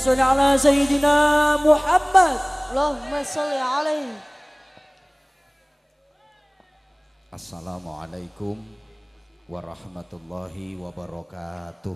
صل على سيدنا محمد اللهم صل عليه Assalamualaikum warahmatullahi wabarakatuh.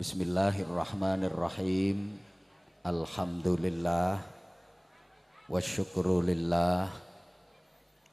Bismillahirrahmanirrahim. Alhamdulillah wa syukru lillah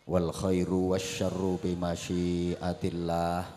wal khairu wasyarru bimasyiatillah.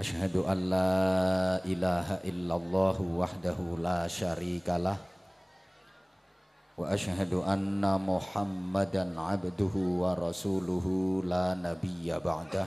Ashadu an la ilaha illallah wahdahu la syarikalah. Wa ashadu anna muhammadan abduhu wa rasuluhu la nabiyya ba'dah.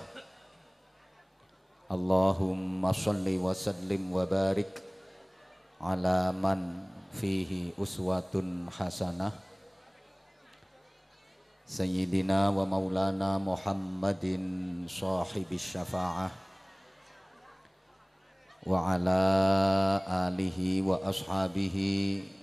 Allahumma salli wa sallim wa barik Ala man fihi uswatun hasanah. Sayyidina wa maulana muhammadin sahibis syafa'ah. وعلى آله وأصحابه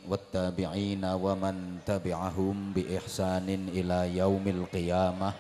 والتابعين ومن تبعهم بإحسان إلى يوم القيامة.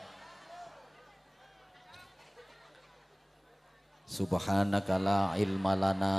سبحانك لا علم لنا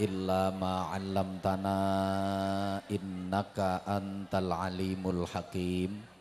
إلا ما علمتنا إنك أنت العليم الحكيم.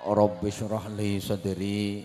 Rabbi syrah li sadri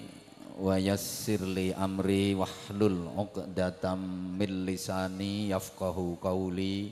wa yassir li amri wahlul 'uqdatam min lisani yafqahu qawli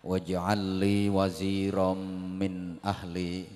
waj'al waziram min ahli.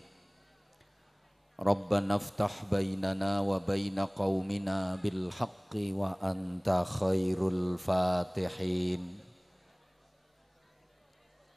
Rabbana aftah bainana wa baina qaumina bil haqqi wa anta khairul fatihin.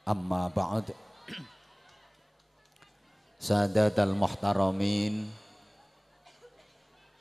Amma ba'd Sadat al-muhtaramin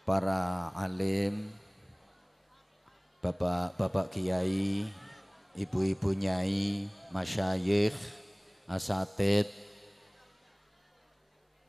Para alim Bapak-bapak kiai Ibu-ibu nyai Masyayikh Asatid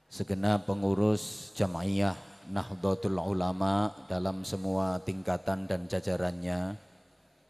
Segenap pengurus jamaiyah Nahdlatul Ulama dalam semua tingkatan dan jajarannya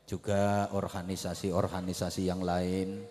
juga organisasi-organisasi yang lain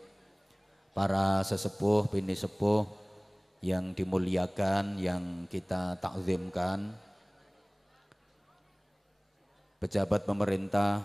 para sesepuh, bini sepuh yang dimuliakan, yang kita takzimkan, pejabat pemerintah,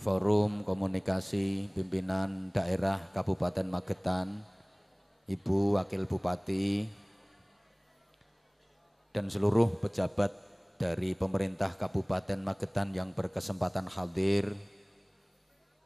forum komunikasi pimpinan daerah Kabupaten Magetan, Ibu Wakil Bupati, dan seluruh pejabat dari pemerintah Kabupaten Magetan yang berkesempatan hadir,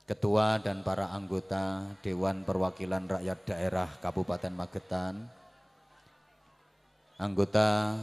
Ketua dan para anggota Dewan Perwakilan Rakyat Daerah Kabupaten Magetan, anggota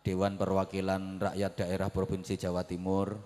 Dewan Perwakilan Rakyat Daerah Provinsi Jawa Timur,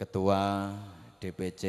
Ketua DPC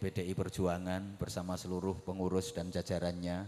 BDI Perjuangan bersama seluruh pengurus dan jajarannya,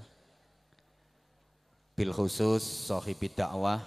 bil khusus Sohibi Dakwah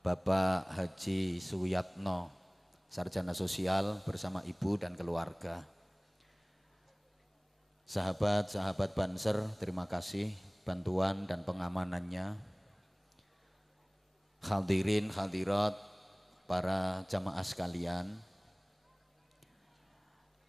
Bapak Haji Suyatno, Sarjana Sosial bersama ibu dan keluarga. Sahabat-sahabat Banser, terima kasih bantuan dan pengamanannya. Hadirin, hadirat, para jamaah sekalian,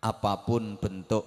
apa pun bentuk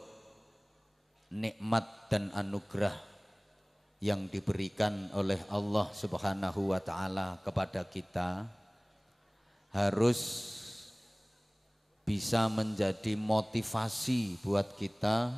nikmat dan anugerah yang diberikan oleh Allah Subhanahu wa taala kepada kita harus bisa menjadi motivasi buat kita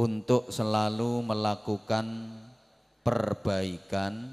untuk selalu melakukan perbaikan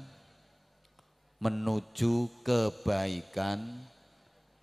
menuju kebaikan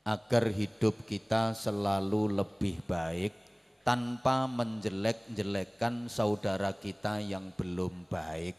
agar hidup kita selalu lebih baik tanpa menjelek-jelekan saudara kita yang belum baik.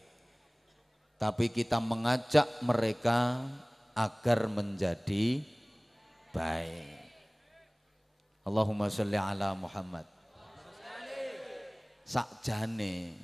Tapi kita mengajak mereka agar menjadi baik. Allahumma sholli ala Muhammad sakjane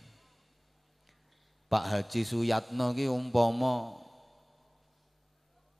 Pak Haji Suyatno ki umpama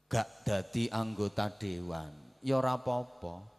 gak dadi anggota dewan ya ora apa-apa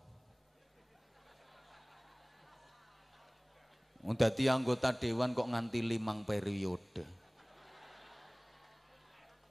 Dadi anggota dewan kok nganti limang periode.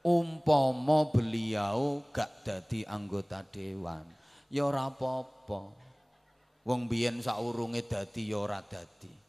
Umpama beliau gak dadi anggota dewan, ya ora apa-apa. Wong biyen saurunge dadi ya ora dadi.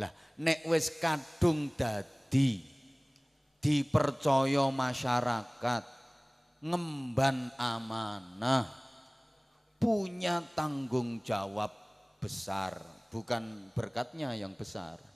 Lah nek wis kadung dadi dipercaya masyarakat ngemban amanah punya tanggung jawab besar. Bukan berkatnya yang besar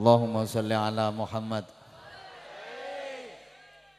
Allahumma sholli ala Muhammad.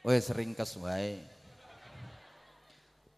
Wes ringkes wae.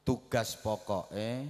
Tugas pokoknya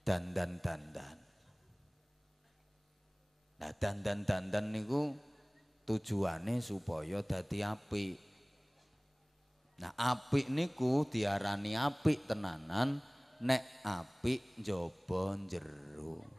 dandan-dandan. Nah dandan-dandan niku tujuannya supaya dadi apik. Nah apik niku diarani apik tenanan nek apik njaba jero.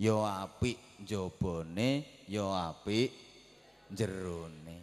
Yo apik jabone, yo apik jerone.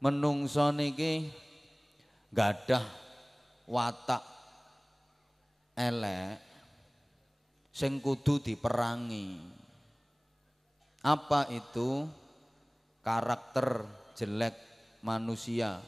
Menungso niki gadah watak elek sing kudu diperangi. Apa itu karakter jelek manusia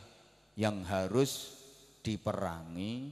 yang harus diperangi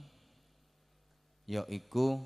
yaitu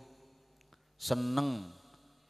seneng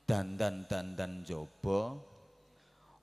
dandan-dandan jobo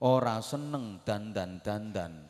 ora seneng dandan-dandan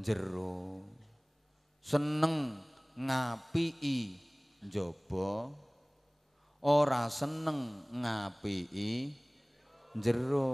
jero. Seneng ngapii jobo ora seneng ngapii jero.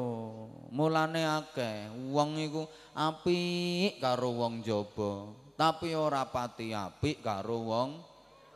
Mulane akeh wong iku apik karo wong jaba tapi ora pati apik karo wong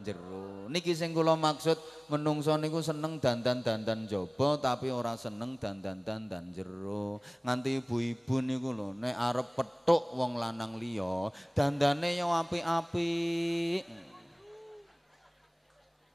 jero. Niki sing kula maksud menungso niku seneng dandan-dandan jaba tapi ora seneng dandan-dandan jero. Nganti ibu-ibu niku lho nek arep petuk wong lanang liya, dandane yo apik-apik.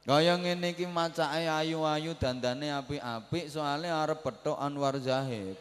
Kaya ngene iki macake ayu-ayu dandane apik-apik soalnya arep petuk Anwar Zahid.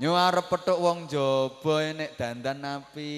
Nyo arep petuk wong jaba nek dandan api.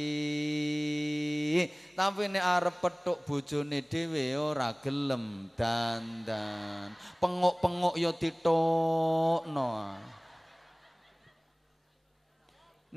Tapi nek arep petuk bojone dhewe ora gelem dandan. Penguk-penguk ya ditokno.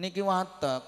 Niki watek.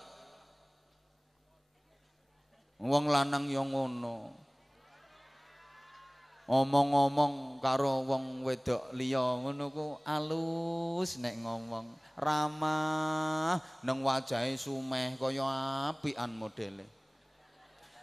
Wong lanang ya ngono. Omong-omong karo wong wedok liya ngono ku alus nek ngomong ramah nang wajahe sumeh kaya apian modele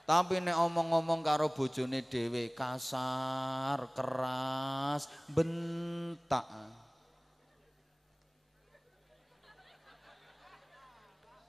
tapi nek omong-omong karo bojone dhewe kasar keras bentak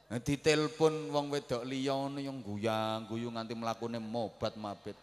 Nah, ditelepon wong wedok liya ngono yang guyang-guyu nganti mlakune mobat mabit.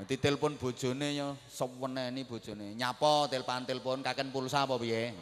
Nah, ditelepon bojone ya seweneni bojone. Nyapa telepon telepon kaken pulsa apa piye?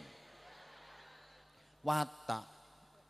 Watak.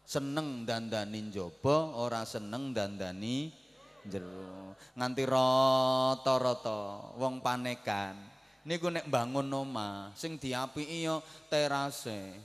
Seneng dandani njaba ora seneng dandani jero. Nganti rata-rata wong panekan. Niku nek bangun omah sing diapiki ya terase.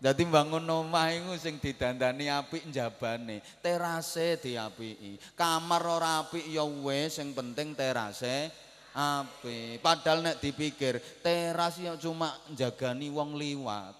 Dadi bangun omah iku sing didandani apik njabane, terase diapiki. Kamar ora apik ya wis, sing penting terase ape? Padahal nek dipikir teras ya cuma jagani wong liwat.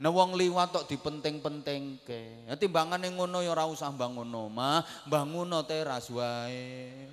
Nah wong liwat tok dipenting-pentingke. Ya timbangane ngono ya ora usah bangun omah bangun teras wae.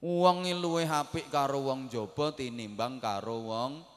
Wong luwih apik karo wong jaba tinimbang karo wong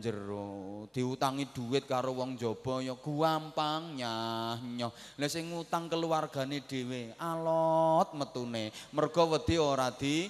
jero diutangi duit karo wong jaba ya gampang nyah nyoh lha sing ngutang keluargane dhewe alot metune mergo wedi ora di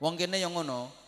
Wong kene yang ngono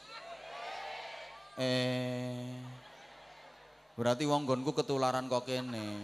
Eh. Berarti wong nggonku ketularan kok kene.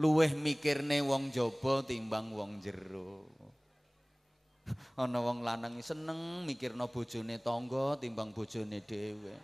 Luweh mikirne wong jaba timbang wong jero. Ana wong lanang seneng mikirno bojone tangga timbang bojone dhewe.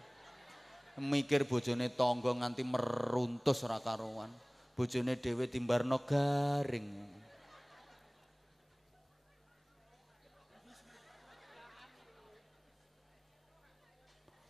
Mikir bojone tangga nganti meruntus ora karuan. Bojone dhewe timbarno garing.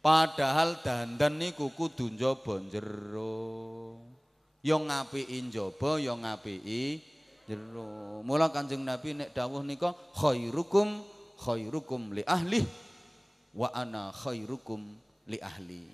Padahal dandan niku kudu njaba jero. Ya ngapiki njaba, ya ngapiki jero. Mula Kanjeng Nabi nek dawuh nika khairukum khairukum li ahli wa ana khairukum li ahli.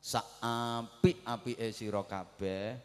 Saapik-apike sira kabeh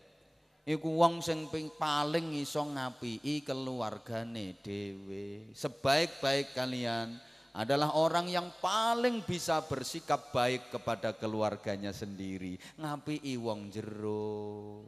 iku wong sing paling iso ngapiki keluargane dhewe. Sebaik-baik kalian adalah orang yang paling bisa bersikap baik kepada keluarganya sendiri. Ngapi wong jero.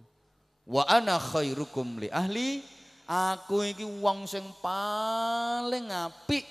Wa ana khairukum li ahli. Aku iki wong sing paling apik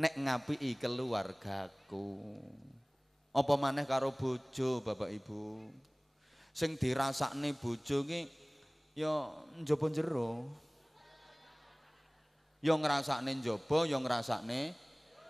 nek ngapi keluargaku. Apa maneh karo bojo Bapak Ibu. Sing dirasakne bojo ki ya njaba jero. Ya ngrasakne njaba, ya ngrasakne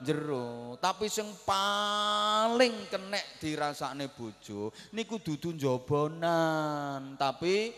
jero. Tapi sing paling kenek dirasakne bojo niku dudu njobonan tapi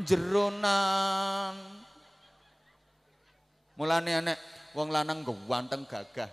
jeronan. Mulane enek wong lanang ganteng gagah.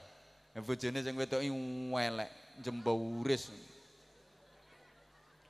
Bojone sing wedok elek jembauris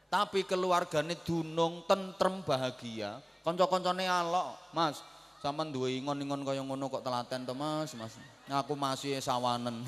tapi keluargane dunung tentrem bahagia kanca-kancane alok mas. Sampeyan duwe ingon-ingon kaya ngono kok telaten to Mas, Mas. Aku masih sawanen.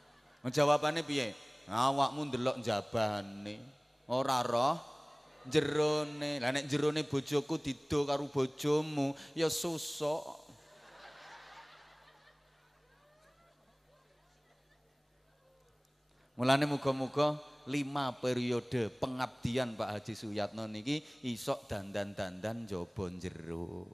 Jawabane piye? Awakmu ndelok jabane. Ora roh jerone. Lah nek jerone bojoku dido karo bojomu, ya susuk. Mulane muga-muga lima periode pengabdian Pak Haji Suyatno niki isok dandan-dandan jaba jero.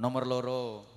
Nomor loro.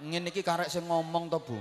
Ngene iki karek sing ngomong to, Bu.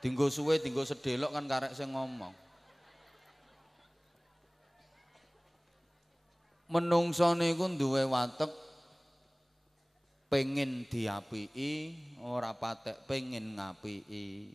Dinggo suwe, dinggo sedelok kan karek sing ngomong. Menungso niku duwe watek pengen diapiki, ora patek pengen ngapiki.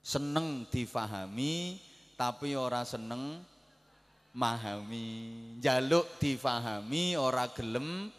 Seneng difahami tapi ora seneng mahami. Jaluk difahami ora gelem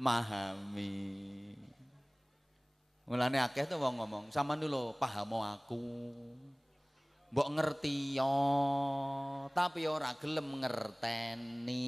mahami. Mulane akeh tuh wong ngomong sama dulu paham aku. Mbok ngerti yo tapi ora gelem ngerteni.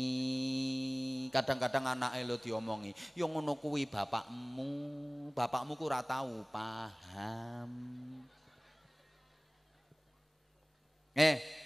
Kadang-kadang anak lo diomongi yo ngono kuwi bapakmu. Bapakmu ku ora tahu paham. Eh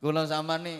Kula nih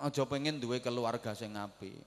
aja pengen duwe keluarga sing apik.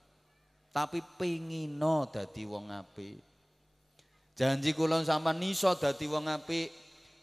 Tapi pengino dadi wong apik. Janji kula sampean iso dadi wong apik.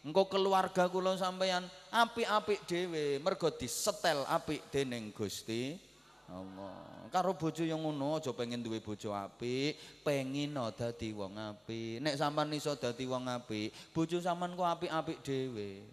Engko keluarga kula sampeyan apik-apik dhewe mergo disetel apik dening Gusti Allah. Karo bojo yang ngono aja pengen duwe bojo apik, pengino dadi wong apik. Nek sampean iso dadi wong apik, bojo sampean kok apik-apik dhewe.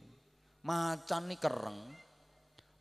Macan ni kereng,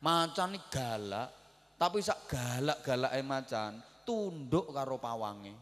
Macan ini galak, tapi sak galak-galake macan tunduk karo pawange.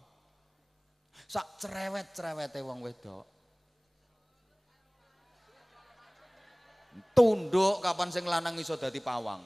Sak cerewet-cerewete wong wedok. Tunduk kapan sing lanang iso dadi pawang.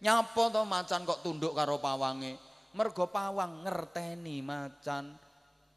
Nyapa to macan kok tunduk karo pawange? Mergo pawang ngerteni macan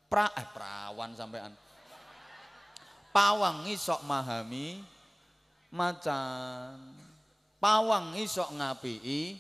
pra eh prawan sampean. Pawang iso mahami macan pawang iso ngapiki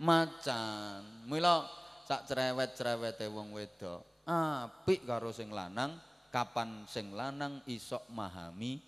macan. Mila sak cerewet-cerewete wong wedok apik karo sing lanang, kapan sing lanang iso mahami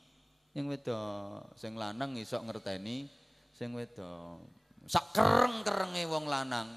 sing wedok, sing lanang iso ngerteni sing wedok. Sak kereng-kerenge wong lanang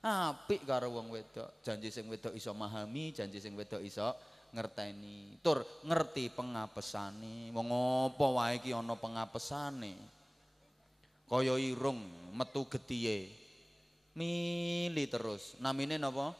apik karo wong wedok, janji sing wedok iso mahami, janji sing wedok iso ngerteni. Tur ngerti pengapesane. Wong apa wae iki ana pengapesane. Kaya irung metu getihe. Mili terus. Namine napa?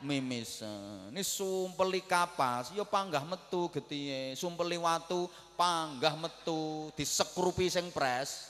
Mimis. Ini sumpeli kapas, ya panggah metu getihe. Sumpeli watu, panggah metu, disekrupi sing pres.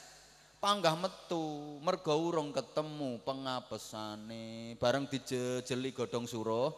Panggah metu, mergo urung ketemu pengapesane. Bareng dijejeli godhong suruh.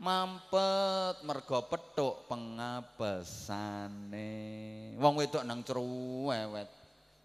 mampet mergo petuk pengabesane wong wedok nang cerewet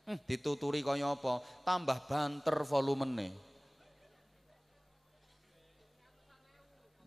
dituturi kaya apa? Tambah banter volumene.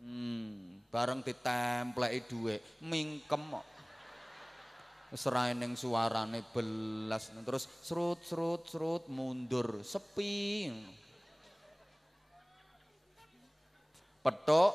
Hmm, bareng ditempleki dhuwit mingkem serahe ning suarane belas. Terus serut serut serut mundur. Sepi. Petuk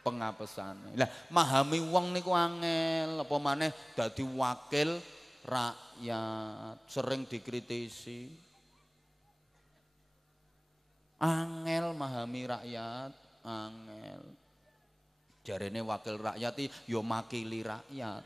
pengapesane. Lah mahami wong niku angel. Apa maneh dadi wakil rakyat sering dikritisi. Angel mahami rakyat, angel. Jarene wakil rakyat iki ya makili rakyat.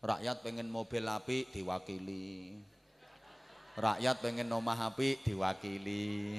Rakyat pengen mobil api diwakili. Rakyat pengen omah api diwakili.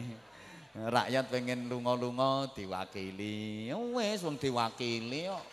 rakyat pengen lunga-lunga diwakili wis wong diwakili kok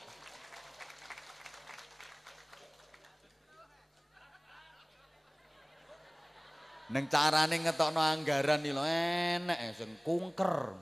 Neng carane ngetokno anggaran iki lho enek eh, sing kungker.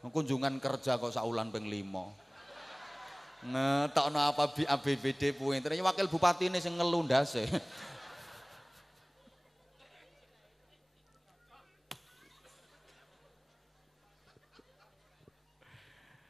Kunjungan kerja kok saulan ping 5. Ngetokno apa ABBD puinter wakil bupati ini sing ngelu ndase.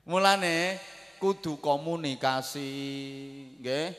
Mulane kudu komunikasi, nggih.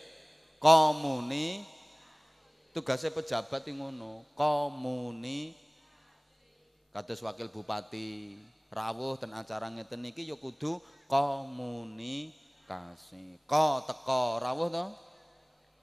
Komuni tugasnya pejabat yang ngono, komuni kados wakil bupati rawuh dan acara ngeten iki ya kudu komunikasi. Ko teko rawuh to?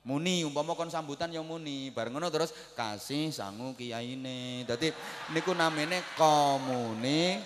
Muni umpama kon sambutan ya muni, bareng ngono terus kasih sangu kiyaine. Dadi niku namine komunikasi.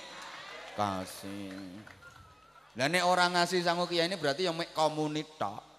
Lah nek ora ngasih sangu kiai ini berarti yang mek komunitas.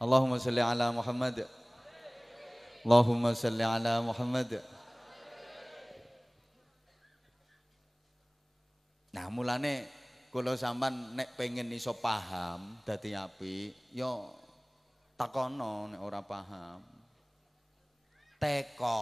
Allahumma salli ala Muhammad. Allahumma salli ala Muhammad. Nah, mulane kula sampean nek pengen iso paham dadi apik, yo takono nek ora paham. Teko.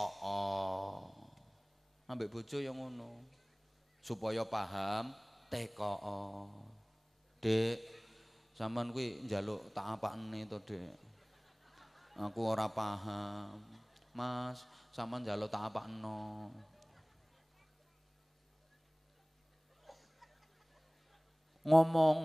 Ambek bojo yo ngono. Supaya paham teko. Dek, sampean kuwi njaluk tak apakne to, Dek. Aku ora paham. Mas, sampean njaluk tak apakno. ngomong.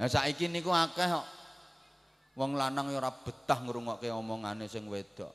Nah saiki niku akeh kok wong lanang ya ora betah ngrungokke omongane sing wedok.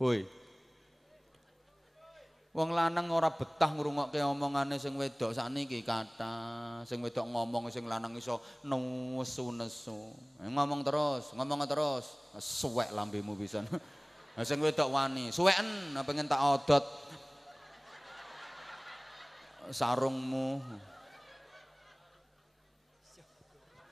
Woi. Wong lanang ora betah ngrungokke omongane sing wedok sakniki kata sing wedok ngomong sing lanang iso nesu-nesu. Ngomong terus, ngomong terus, suwek lambemu pisan. Nah, sing wedok wani, suweken pengen tak odot sarungmu.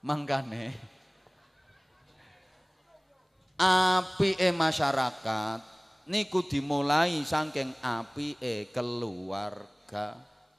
Mangkane apike masyarakat niku dimulai saking apike keluarga.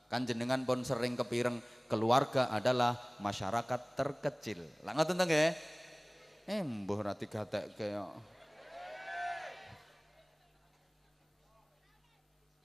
Kan jenengan pun sering kepireng keluarga adalah masyarakat terkecil. Lah ngoten to? Eh mbuh ra digatekke kok.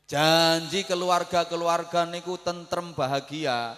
Janji keluarga-keluarga niku tentrem bahagia.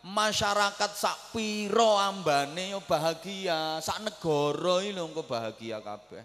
Masyarakat sak piro ambane yo bahagia, sak negara iki lho engko bahagia kabeh.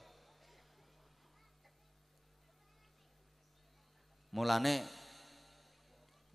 Mulane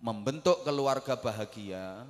membentuk keluarga bahagia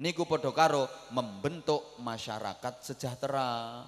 niku padha karo membentuk masyarakat sejahtera.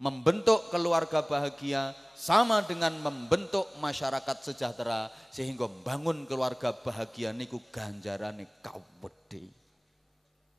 Membentuk keluarga bahagia sama dengan membentuk masyarakat sejahtera sehingga bangun keluarga bahagia niku ganjarane kawedhe.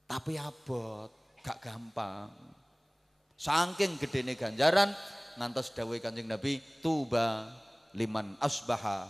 Tapi abot, gak gampang. Saking gedene ganjaran ngantos dawuh Kanjeng Nabi tuba liman asbaha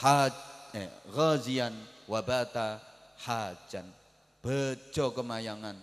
haj eh, ghazian wabata hajan bejo kemayangan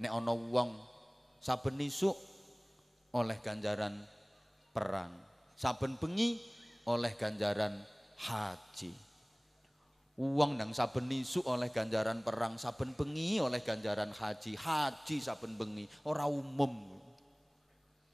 nek ana wong saben oleh ganjaran perang saben bengi oleh ganjaran haji uang nang saben isuk oleh ganjaran perang saben bengi oleh ganjaran haji haji saben bengi ora umum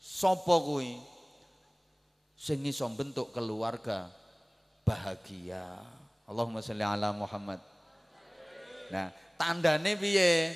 Sopo kuwi sing iso bentuk keluarga bahagia. Allahumma sholli ala Muhammad. Nah, tandane piye?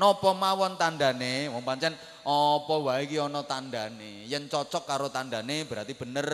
Napa mawon tandane? Wong pancen apa wae iki ana tandane. Yen cocok karo tandane berarti bener.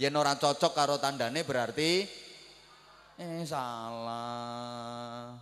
Yen ora cocok karo tandane berarti eh salah.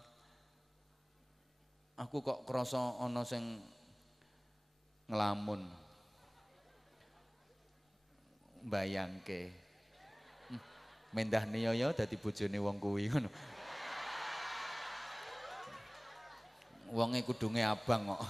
Aku kok krasa ana sing ngelamun bayangke. Hmm, mendah niyo dadi bojone wong kuwi ngono. Wonge kudunge abang kok.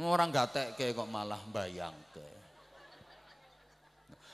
Orang gatekke kok malah bayangke.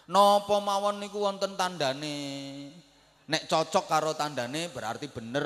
Napa mawon niku wonten tandane. Nek cocok karo tandane berarti bener,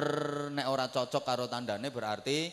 nek ora cocok karo tandane berarti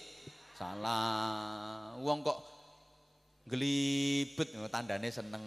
salah. Wong kok gelibet tandane seneng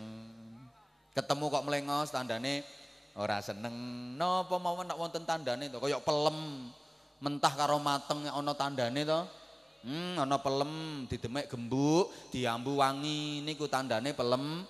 ketemu kok melengos tandane ora seneng. Napa mawon nek wonten tandane to? Kaya pelem. Mentah karo mateng ana tandane to? Hmm ana pelem. Didemek gembuk diambu wangi. Niku tandane pelem.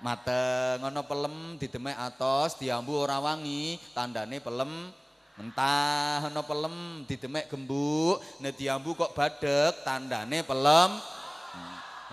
Mateng. Ana pelem didemek atos diambu ora wangi. Tandane pelem. Mentah. Ana pelem didemek gembuk. Nek diambu kok badek tandane pelem.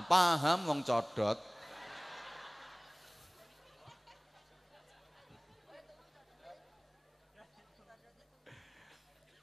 Paham wong codot.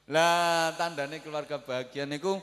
Lah tandane keluarga bahagia niku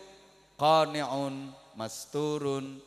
qani'un masturun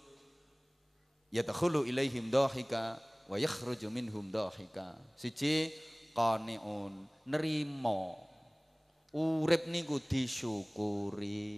yadkhulu ilaihim dahika wa yakhruju minhum dahika. Siji qani'un nerimo. Urip niku disyukuri.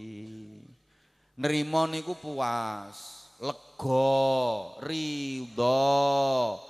Nerimo niku puas lega, ridho.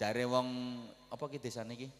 Jare wong apa ki desane iki?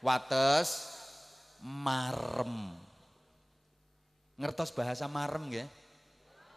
Wates marem. Ngertos bahasa marem nggih?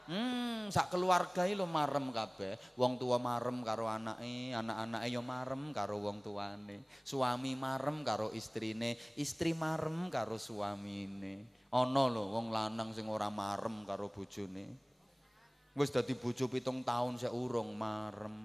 Hmm, sak keluarga lo marem kabeh. Wong tua marem karo anake, anak-anake yo marem karo wong tuane. Suami marem karo istrine, istri marem karo suamine. Ana lho wong lanang sing ora marem karo bojone. Wis dadi bojo pitung tahun sik urung marem.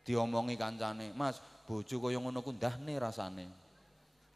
Diomongi kancane, "Mas, bojo kaya ngono ku ndahne rasane."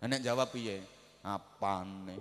Nek jawab piye? Apane?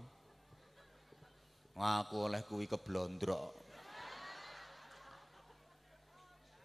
Aku oleh kuwi keblondrok.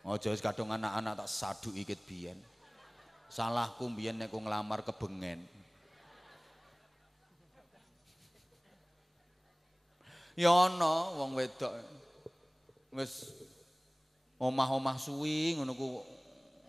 Aja wis kadung anak-anak tak sadu ikit biyen. Salahku biyen nek ku nglamar kebengen. Ya ana wong wedok wis omah-omah suwi ngono ku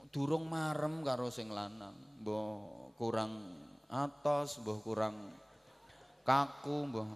durung marem karo sing lanang. Mbah kurang atos, mbah kurang kaku, mbah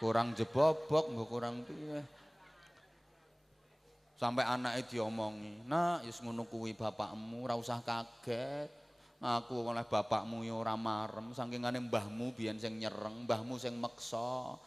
kurang jebobok, mbah kurang piye. Sampai anaknya diomongi, "Nak, wis ngono kuwi bapakmu, ora usah kaget." Aku oleh bapakmu ya ora marem, sangkingane mbahmu biyen sing nyereng, mbahmu sing meksa.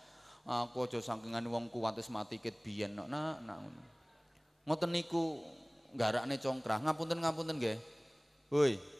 Aku aja sangkingane wong kuat wis mati ket biyen nak nak ngono. Ngoten niku garakne congkrah. Ngapunten ngapunten nggih. Hoi.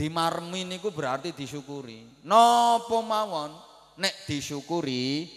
Dimarmi niku berarti disyukuri. Napa mawon nek disyukuri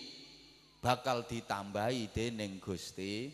bakal ditambahi dening Gusti.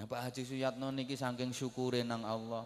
Nah, Pak Haji Suyatno niki saking syukure nang Allah.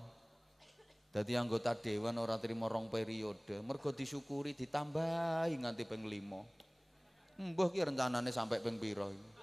Dadi anggota dewan ora terima rong periode, mergo disyukuri ditambahi nganti ping 5. Mbah ki rencanane sampai ping pira iki.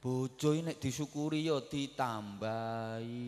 Bojo nek disyukuri ya ditambahi.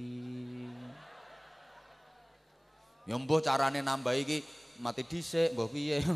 Ya mbah carane nambah iki mati dhisik mbah piye.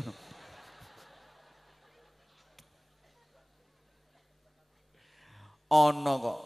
Ana kok.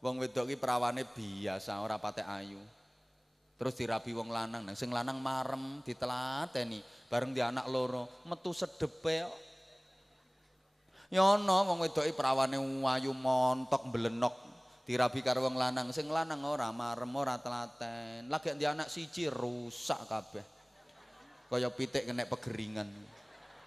Wong wedok iki prawane biasa ora patek ayu. Terus dirabi wong lanang, nah sing lanang marem ditelateni bareng di anak loro, metu sedepe Ya ana wong wedoki prawane ayu montok mblenok dirabi karo wong lanang, sing lanang ora marem ora telaten. Lagi di anak siji rusak kabeh. Kaya pitik kena pegeringan.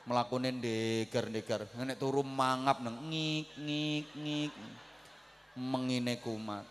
Mlakune ndeger-ndeger, nek turu mangap nang ngik ngik ngik. Mengine kumat.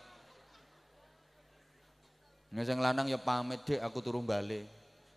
Nek sing lanang ya pamit, Dik, aku turu balik.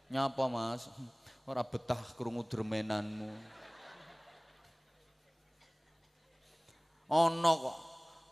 Nyapa, Mas? Ora betah krungu dermenanmu. Ana kok.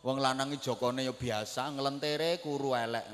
Wong lanang iki jokone ya biasa, nglentere kuru elek.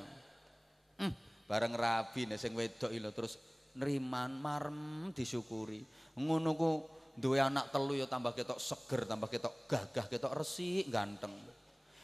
Hmm, bareng rabi nek sing wedok iki lho terus nriman marem disyukuri. Ngono ku duwe anak telu ya tambah ketok seger, tambah ketok gagah, ketok resik, ganteng.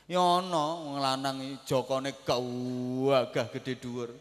Ya ana wong lanang jokone gagah gede dhuwur.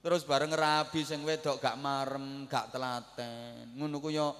Terus bareng rabi sing wedok gak marem, gak telaten. Ngono ku ya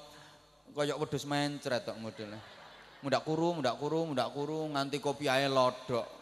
kaya wedhus mencret tok modele. Mundak kuru, mundak kuru, mundak kuru nganti kopi ae lodok.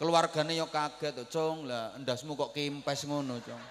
Keluargane yo kaget to, Cung. Lah endasmu kok kimpes ngono, Cung.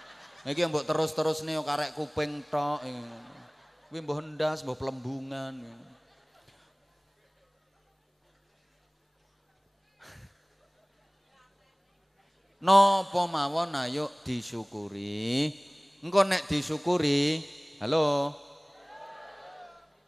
Iki mbok terus-terusne yo karek kuping tok ngono. Kuwi mbok endas, mbok pelembungan. Napa mawon ayo disyukuri. Engko nek disyukuri, halo.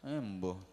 Eh.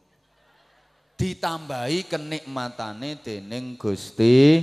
Ditambahi kenikmatane dening Gusti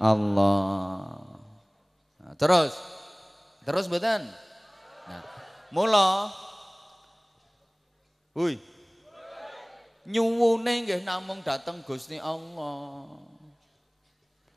Allah. Nah, terus terus mboten? Nah, mula Hui. Nyuwune nggih namung dateng Gusti Allah.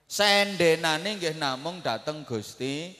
Sendenane nggih namung dateng Gusti.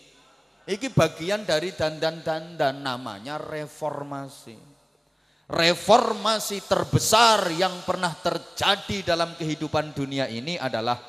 Iki bagian dari dandan-dandan namanya reformasi. Reformasi terbesar yang pernah terjadi dalam kehidupan dunia ini adalah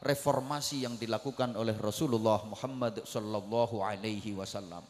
reformasi yang dilakukan oleh Rasulullah Muhammad sallallahu alaihi wasallam.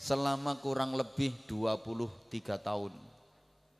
Selama kurang lebih 23 tahun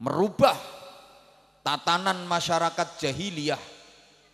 merubah tatanan masyarakat jahiliyah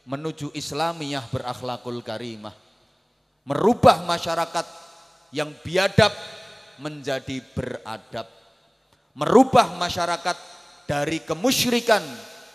menuju Islamiyah berakhlakul karimah. Merubah masyarakat yang biadab menjadi beradab. Merubah masyarakat dari kemusyrikan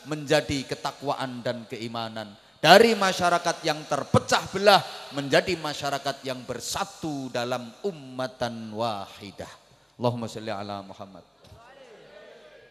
menjadi ketakwaan dan keimanan. Dari masyarakat yang terpecah belah menjadi masyarakat yang bersatu dalam ummatan wahidah. Allahumma salli ala Muhammad.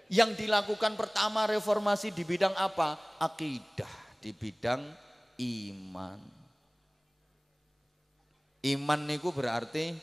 Yang dilakukan pertama reformasi di bidang apa? Akidah di bidang iman. Iman niku berarti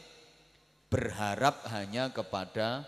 berharap hanya kepada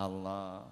Allah.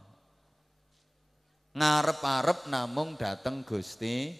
Ngarep-arep namung dateng Gusti.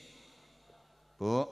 Bu.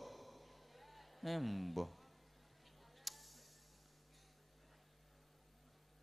Embo.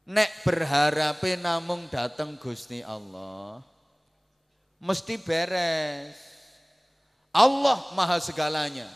Nek berharape namung dateng Gusti Allah, mesti beres. Allah maha segalanya.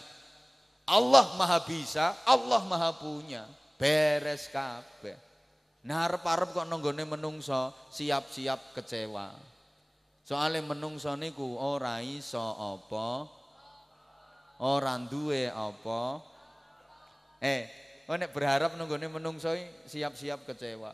Allah maha bisa, Allah maha punya. Beres kabeh. Nah arep-arep kok nonggone menungso siap-siap kecewa. Soale menungso niku ora iso apa ora duwe apa eh oh nek berharap nonggone menungso siap-siap kecewa.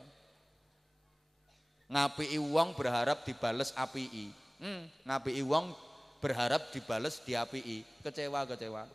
Ngapiki wong berharap dibales apiki. Hmm, ngapiki wong berharap dibales diapii, kecewa-kecewa.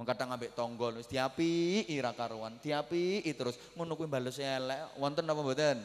Wong kadang ambek tonggo wis diapii ra karuan, diapii terus ngono kuwi bales elek. Wonten apa mboten?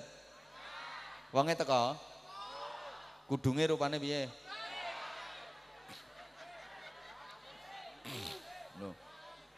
Wonge teko? Kudunge rupane piye?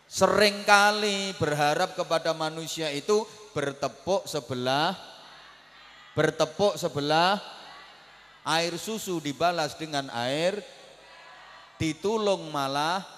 Seringkali berharap kepada manusia itu bertepuk sebelah bertepuk sebelah air susu dibalas dengan air ditulung malah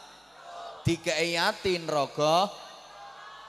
dikeiatin rogo.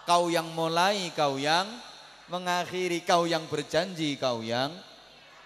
Kau yang mulai kau yang mengakhiri kau yang berjanji kau yang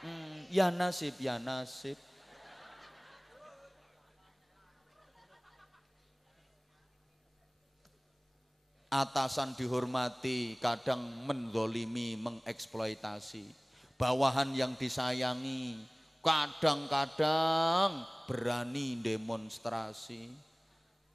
hmm, ya nasib ya nasib. Atasan dihormati kadang mendolimi mengeksploitasi. Bawahan yang disayangi kadang-kadang berani demonstrasi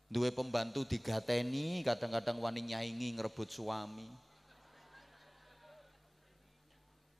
Duwe pembantu digateni, kadang-kadang wani nyaingi ngerebut suami.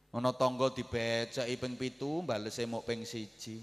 Ana tangga dibeceki ping 7, balese mok ping 1.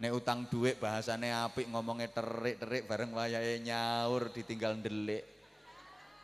Nek utang duit bahasane apik ngomongnya terik-terik bareng wayahe nyaur ditinggal ndelik.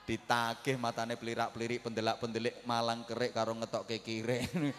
Ditagih matane pelirak-pelirik pendelak-pendelik malang kerik karo ngetokke kire.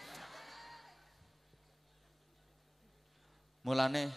Mulane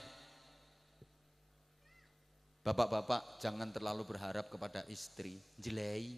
Bapak-bapak jangan terlalu berharap kepada istri. Jelei.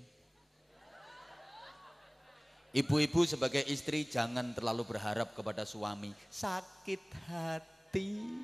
Ibu-ibu sebagai istri jangan terlalu berharap kepada suami. Sakit hati.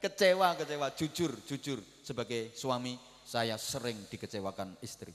Kecewa, kecewa. Jujur, jujur. Sebagai suami saya sering dikecewakan istri.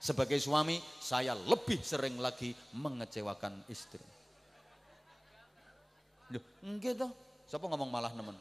Sebagai suami saya lebih sering lagi mengecewakan istri. Loh, enggak toh. Siapa ngomong malah nemen?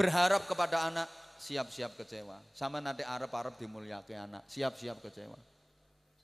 Berharap kepada anak, siap-siap kecewa. Sama nanti Arab-Arab dimulyake anak, siap-siap kecewa.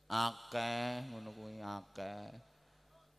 Akeh, ngono kuwi akeh.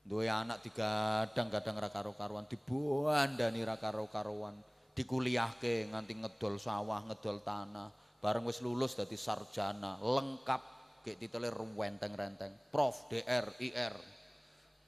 Duwe anak digadang-gadang ra karo-karuan, dibuandani ra karo-karuan, dikuliahke nganti ngedol sawah, ngedol tanah. Bareng wis lulus dadi sarjana, lengkap kayak titele renteng-renteng. Prof, DR, IR,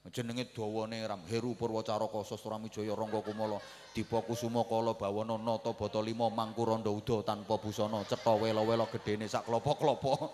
jenenge dawane ram Heru Purwacaraka Sastramijaya Rangga Kumala Dipa Kusuma Kala Bawana Nata Bata Lima Mangkuranda Uda tanpa busana cetha wela-wela gedene sak klopo-klopo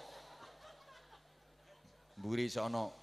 Mburi sono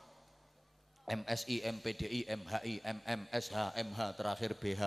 MSI MPDI MHI MM SH MH terakhir BH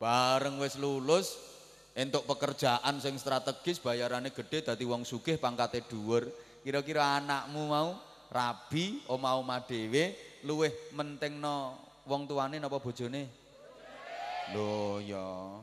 Bareng wis lulus Entuk pekerjaan sing strategis bayarannya gede dadi wong sugih pangkate dhuwur. Kira-kira anakmu mau rabi oma-oma dhewe luweh mentingno wong tuane napa bojone? Lho ya.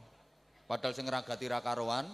Padahal sing ngragati ra karoan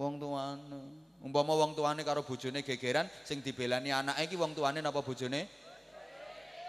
wong tuane. Umpama wong tuane karo bojone gegeran sing dibelani anake iki wong tuane napa bojone?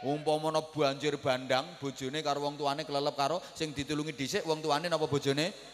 Umpama ana banjir bandang bojone karo wong tuane kelelep karo sing ditulungi dhisik wong tuane napa bojone?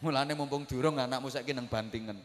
Mulane mumpung durung anakmu saiki nang Bantingan.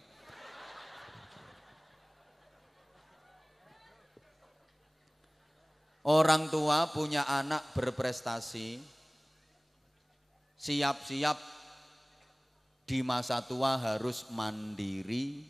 Orang tua punya anak berprestasi, siap-siap di masa tua harus mandiri,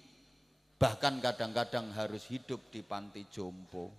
bahkan kadang-kadang harus hidup di panti jompo.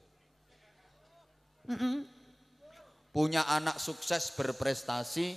Punya anak sukses berprestasi,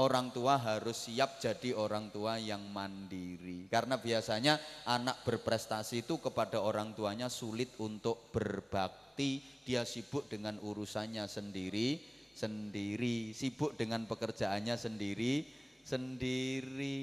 orang tua harus siap jadi orang tua yang mandiri. Karena biasanya anak berprestasi itu kepada orang tuanya sulit untuk berbakti, dia sibuk dengan urusannya sendiri, sendiri, sibuk dengan pekerjaannya sendiri, sendiri.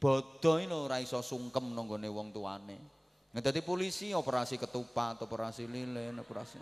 Bodoh ini ora iso sungkem nonggone wong tuane. Ngedati polisi operasi ketupat, operasi lilin, operasi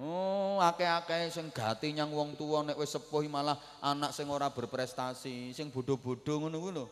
Oh, akeh-akeh sing gati nyang wong tua nek wis sepuh malah anak sing ora berprestasi, sing bodoh-bodoh ngono kuwi lho.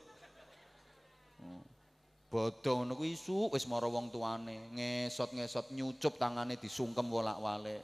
Oh. Bodoh ngono kuwi isu wis mara wong tuane, ngesot-ngesot nyucup tangane disungkem wolak-walik.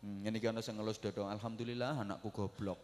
Hmm, ini kan sing ngelus dodong, alhamdulillah anakku goblok.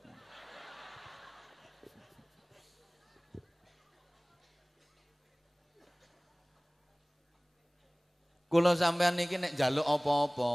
Kula sampean niki nek njaluk apa-apa,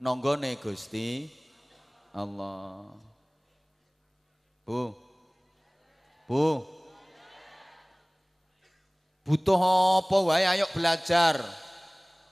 nonggone Gusti Allah. Bu. Bu. Butuh apa wae ayo belajar.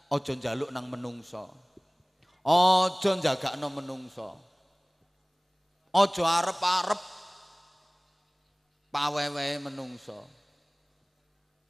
Aja njaluk nang menungso. Aja njagakno menungso. Aja arep-arep pawewe menungso.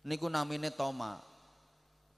Niku namine toma.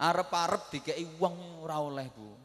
Arep-arep dikei wong ora oleh, Bu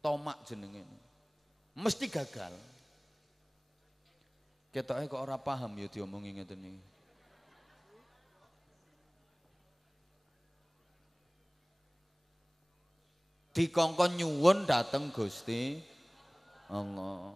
tomak jenenge. Mesti gagal. Ketoke kok ora paham ya diomongi ngeten iki. Dikongkon nyuwun dateng Gusti Allah.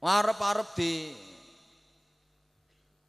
Arep-arep di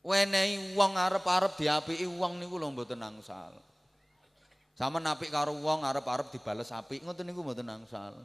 wenehi wong arep-arep diapiki wong niku lho mboten angsal. Sama napik karo wong arep-arep dibales apik ngoten niku mboten angsal.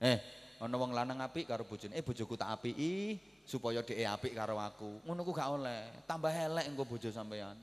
Eh, ana wong lanang apik karo bojone, eh bojoku tak apiki supaya dhek apik karo aku. Ngono ku gak oleh. Tambah elek engko bojo sampean.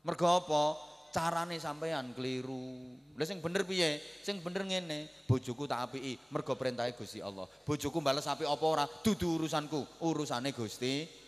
Mergo apa? Carane sampean keliru. Lah sing bener piye? Sing bener ngene, bojoku tak apiki mergo perintahe Gusti Allah. Bojoku bales apik apa ora dudu urusanku, urusane Gusti.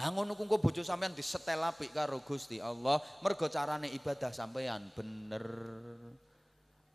Ha ngono ku bojo sampean disetel apik karo Gusti Allah, mergo carane ibadah sampean bener.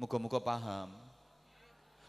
Muga-muga paham.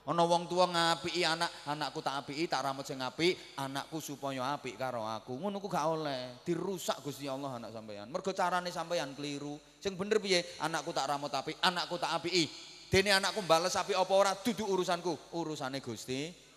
Ana wong tua ngapiki anak, anakku tak apiki, tak ramut sing anakku supaya apik karo aku. Ngono ku gak oleh. Dirusak Gusti Allah anak sampean. Mergo carane sampean keliru. Sing bener piye? Anakku tak ramut apik, anakku tak apiki. Dene anakku bales apik apa ora urusanku, urusane Gusti.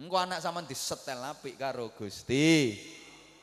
Engko anak sampean disetel apik karo Gusti.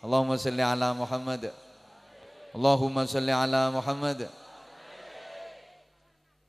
Allahumma sholli ala Muhammad. Allahumma sholli ala Muhammad.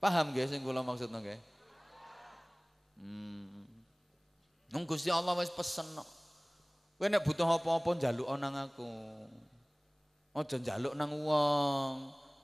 Paham nggih sing kula maksudno nggih? Hmm. Nung Gusti Allah wis pesen. Kowe nek butuh apa-apa njaluk nang aku. Aja njaluk nang wong.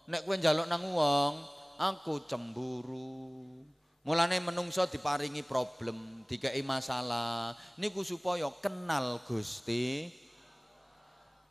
Nek kowe njaluk nang wong, aku cemburu. Mulane menungso diparingi problem, dikei masalah. Niku supaya kenal Gusti.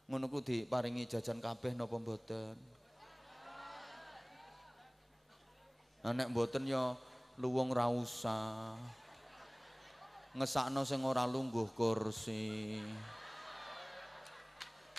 Ngono ku diparingi jajan kabeh napa mboten? Nek mboten ya luwung ra usah. Ngesakno sing ora lungguh kursi.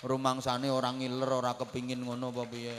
Rumangsane ora ngiler, ora kepingin ngono apa piye.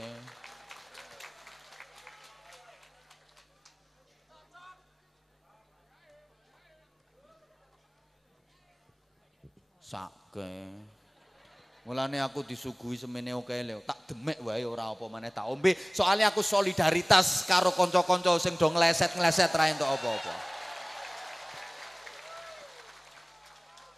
Sake. Mulane aku disuguhi semene oke lho, tak demek wae ora apa maneh tak ombe. Soalnya aku solidaritas karo kanca-kanca sing do ngleset-ngleset ra entuk apa-apa.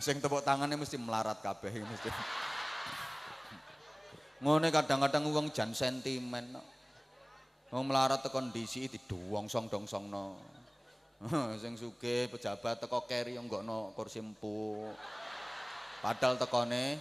Sing tepuk tangannya mesti melarat kabeh mesti. Ngene kadang-kadang wong jan sentimen. Wong melarat tekan ndisi diduwongsong-dongsongno. Sing sugih pejabat teko keri enggakno kursi empuk. Padahal tekone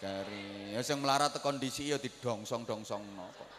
keri. Ya sing melarat tekon disi ya didongsong-dongsongno kok.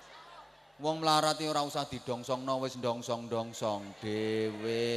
Wong melarat iki ora usah didongsongno wis dongsong-dongsong dhewe.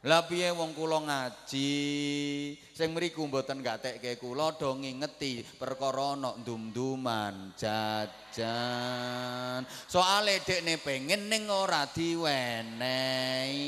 Lah piye wong kula ngaji, sing mriku mboten gatekke kula do ngingeti perkara ana ndum-nduman jajan. Soale dekne pengen ning ora diwenehi.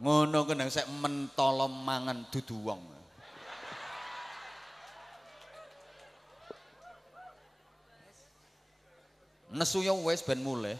Ngono kenang sek mentolo mangan dudu wong. Nesu ya wis ben mulih.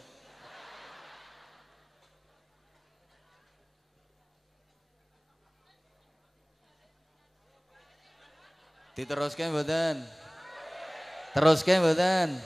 Diteruske mboten? Teruske mboten?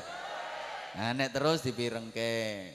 Nah nek terus dipirengke.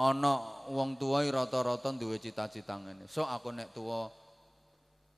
Ana wong tuwa rata-rata duwe cita-cita ngene. So aku nek tuwa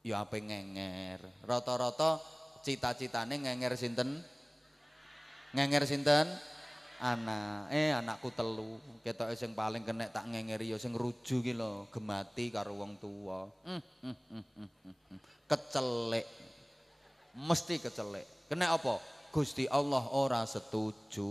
ya ape ngenger. Rata-rata cita-citane ngenger sinten? Ngenger sinten? Anak. Eh anakku telu. Ketoke sing paling kenek tak ngengeri ya sing ruju ki lho, gemati karo wong tuwa. Hmm, hmm, hmm, hmm. Kecelek. Mesti kecelek. Kena apa? Gusti Allah ora setuju.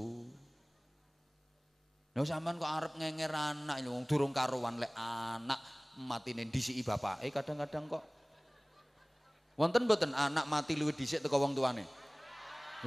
Lho sampean kok arep ngenger anak lho durung karuan lek anak matine disiki bapake kadang-kadang kok Wonten mboten anak mati luwih dhisik teko wong tuane?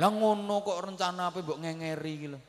Lah ngono kok rencana apa mbok ngengeri iki lho.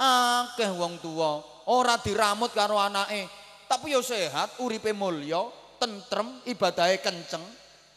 Akeh wong tua ora diramut karo anake, tapi yo sehat, uripe mulya, tentrem, ibadahe kenceng.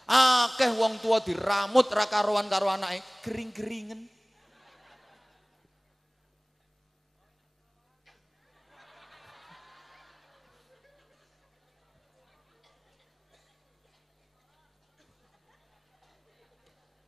Akeh wong tua diramut ra karuan karo anake, gering-geringen.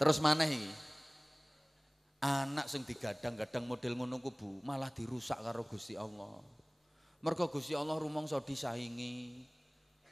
Terus mana ini? Anak sing digadang-gadang model ngono Bu, malah dirusak karo Gusti Allah. Mergo Gusti Allah rumangsa disaingi.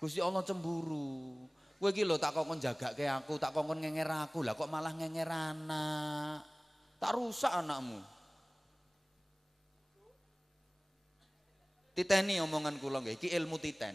Gusti Allah cemburu. Kowe iki lho tak kongkon jagake aku, tak kongkon ngenger aku. Lah kok malah ngenger anak? Tak rusak anakmu. Titeni omongan kula nggih, iki ilmu titen.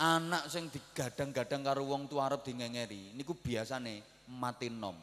Anak sing digadang-gadang karo wong tua arep dingengeri niku biasane mati nom.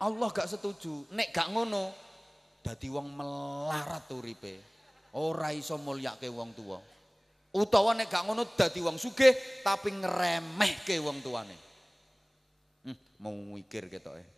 Allah gak setuju. Nek gak ngono, dadi wong melarat uripe. Ora iso mulyake wong tua. Utawa nek gak ngono dadi wong sugih tapi ngremehke wong tuane. Hmm, mau mikir ketoke.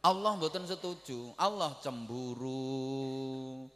Allah mboten setuju. Allah cemburu.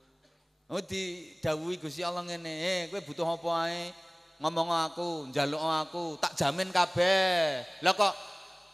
Oh didhawuhi Gusti Allah ngene, "Eh, kowe butuh apa ae? Ngomong aku, njaluk aku, tak jamin kabeh." Lah kok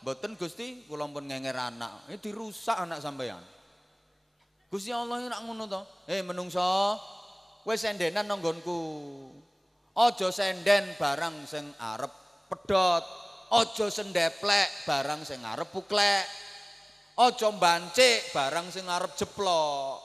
mboten Gusti, kula pun ngenger anak. Ini dirusak anak sampean. Gusti Allah nak ngono to. Eh menungso, kowe sendenan nang nggonku. Aja senden barang sing arep pedot. Aja sendeplek barang sing arep puklek. Aja mbancik barang sing arep jeplok.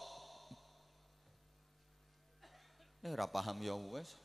Eh ora paham ya wis.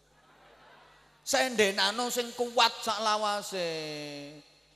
Sendenano sing kuat sak lawase.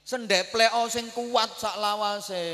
Sendepleko sing kuat sak lawase.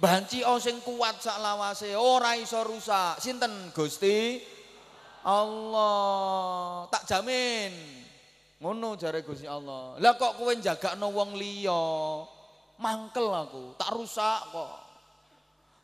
Bancio sing kuat sak lawase, ora iso rusak. Sinten Gusti? Allah. Tak jamin. Ngono jare Gusti Allah. Lah kok kowe jagakno wong liya? Mangkel aku, tak rusak kok.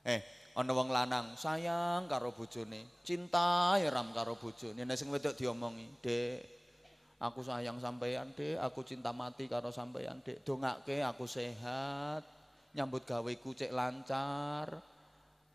Eh, ana wong lanang sayang karo bojone, cinta ya ram karo bojone. Nek sing wedok diomongi, "Dek, aku sayang sampean, Dek. Aku cinta mati karo sampean, Dek. Dongake aku sehat, nyambut gaweku cek lancar."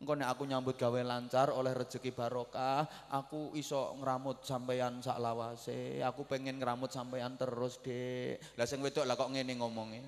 Engko nek aku nyambut gawe lancar oleh rezeki barokah, aku iso ngramut sampean sak lawase. Aku pengen ngramut sampean terus, Dek. Lah sing wedok lah kok ngene ngomongnya.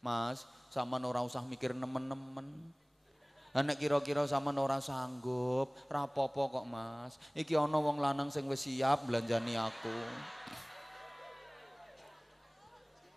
Mas, sama ora usah mikir nemen-nemen. Nek kira-kira sama ora sanggup, rapopo kok mas. Iki ana wong lanang sing wis siap belanjani aku.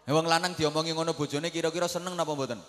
Eh, wong lanang diomongi ngono bojone kira-kira seneng napa mboten?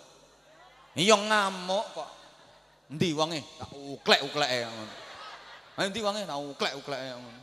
Iya ngamuk kok. Endi wonge? Tak uklek-ukleke ngono. Ha endi wonge? Tak uklek-ukleke ngono.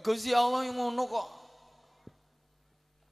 Gusti Allah yang ngono kok.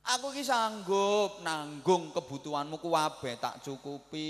Aku ki sanggup nanggung kebutuhanmu kuwabe tak cukupi.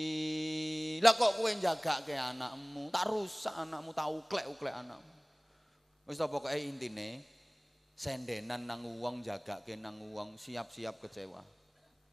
Lah kok kowe njagake anakmu, tak rusak anakmu, tak uklek-uklek anakmu. Wis ta pokoke intine sendenan nang wong jagake nang wong siap-siap kecewa.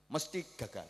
Mesti gagal.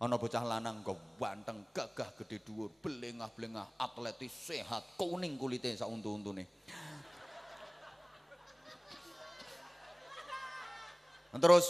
Ana bocah lanang ganteng, gagah gede dhuwur, belengah-belengah, atletis, sehat, kuning kulite sak untu-untune. Terus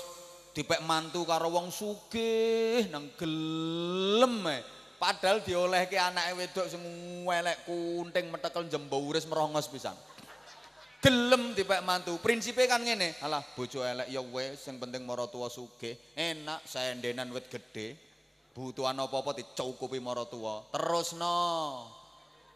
dipek mantu karo wong sugih nang gelem. Padahal diolehke anake wedok sing elek kunting metekel jembauris merongos pisan. Gelem dipek mantu. Prinsipe kan ngene, alah bojo elek ya wis sing penting mara tuwa sugih, enak sendenan wit gedhe. Butuhan apa-apa dicukupi mara tuwa. Terusno.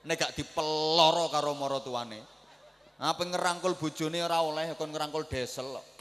Nek gak dipeloro karo mara tuane. Apa ngerangkul bojone ora oleh kon ngerangkul desel kok.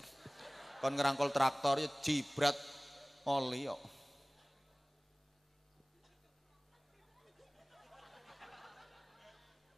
Kon ngerangkul traktor ya jibrat oli kok.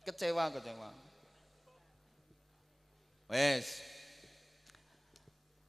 Kecewa, kecewa. Wes.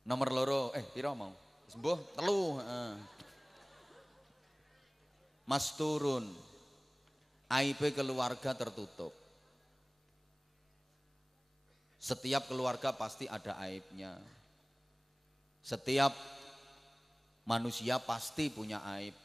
Nomor loro, eh piro mau? Sembuh telu, heeh. Mas turun. AIP keluarga tertutup. Setiap keluarga pasti ada aibnya. Setiap manusia pasti punya aib.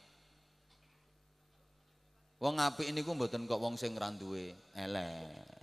Wong apik niku mboten kok wong sing ra duwe elek.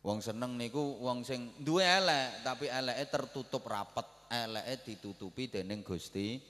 Wong seneng niku wong sing duwe elek tapi eleke tertutup rapat, eleke ditutupi dening Gusti.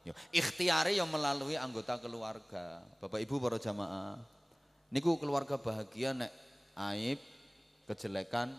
Ya, ikhtiare melalui anggota keluarga. Bapak Ibu para jamaah. Niku keluarga bahagia nek aib, kejelekan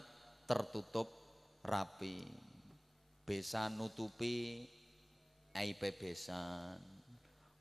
tertutup rapi besan nutupi aib besan.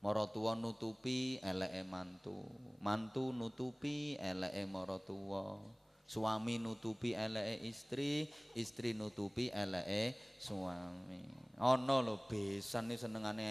Maratua nutupi eleke mantu. Mantu nutupi eleke maratua suami nutupi eleke istri. Istri nutupi eleke suami. Ana lho besan iki senengane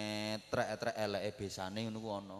trek-trek eleke besane ngono ku ana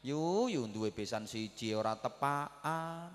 yu yu duwe besan siji ora tepaan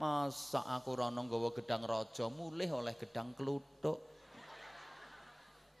masa aku rono nggawa gedang raja mulih oleh gedang kluthuk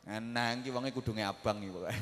Enang ki wonge kudunge abang iki pokoke.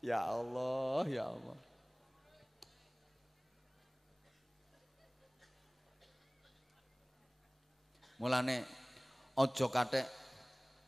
ya Allah, ya Allah. Mulane aja kathek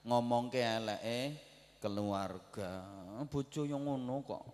ngomongke eleke keluarga. Bojo yo ngono kok.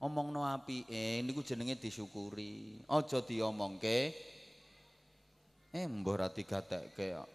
Omongno apike niku jenenge disyukuri. Aja diomongke eh mbah ra digatekke kok.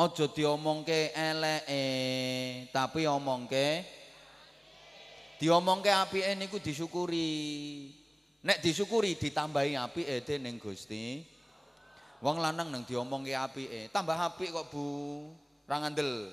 Aja diomongke eleke, tapi omongke diomongke apike niku disyukuri. Nek disyukuri ditambahi apike dening Gusti. Wong lanang nang diomongke apike, tambah apik kok Bu. Ra ngandel.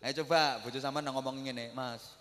Ayo coba bojo sampean nang ngomong ngene, Mas.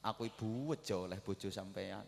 Aku ibu wejo oleh bojo sampean.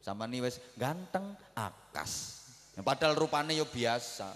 Sampean iki wis ganteng, akas. Ya, padahal rupane yo biasa.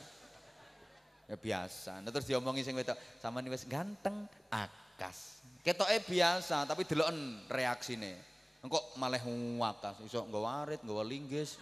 Ya biasa. Nah, terus diomongi sing wedok, sampean wis ganteng, akas. Ketoke biasa, tapi deloken reaksine. Engko malah wakas, iso nggawa warit, nggawa linggis.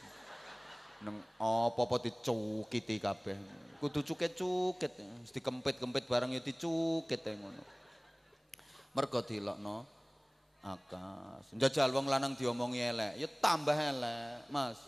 Neng apa-apa dicukiti kabeh. Kudu cuket-cuket, dikempit-kempit barang ya dicukit ya ngono. Mergo dilokno akas. Njajal wong lanang diomongi elek, ya tambah elek, Mas.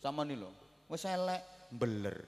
Sama nih lho, wis elek beler.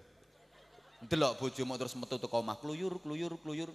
Delok bojomu terus metu teko omah kluyur kluyur kluyur.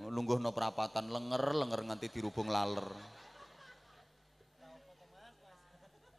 Lungguhno perapatan lenger lenger nganti dirubung laler.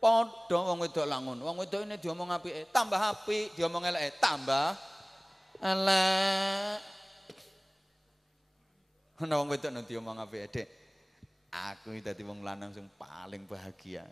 Padha wong wedok langun. Wong wedok ini diomong apike, tambah apik, diomong eleke, tambah elek. Ana wong wedok nek diomong apike, Dek. Aku dadi wong lanang sing paling bahagia.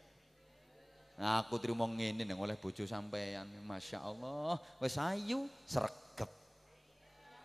Aku trimo ngene nang oleh bojo sampean. Masya Allah, wis ayu, sregep.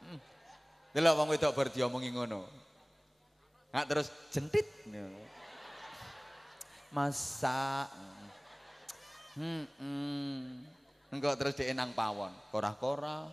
Hmm. Delok wong wedok bar diomongi ngono. Nah, terus jentit. Masak. Hmm, hmm. Engkau terus dia pawon, korah-korah,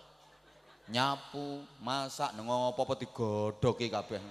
nyapu, masak, nengok apa-apa digodoki kabeh.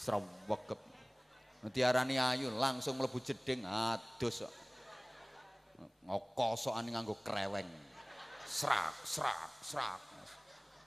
Srawekep. Diarani ayu langsung mlebu jeding adus. Ngokosokan nganggo kreweng. Srak, srak, srak.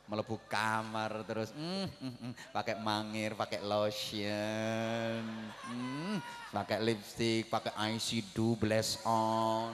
Mlebu kamar terus mm, mm, mm, pakai mangir, pakai lotion. Mm, pakai lipstick, pakai eyeshadow, blush on.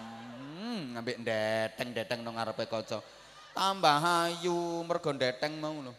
Mm, ngambil deteng-deteng nang ngarepe kaca. Tambah ayu mergo deteng mau lho.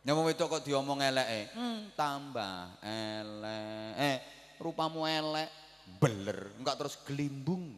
Nyamuk itu kok diomong elek hmm, tambah elek. Eh, rupamu elek, beler, enggak terus gelimbung.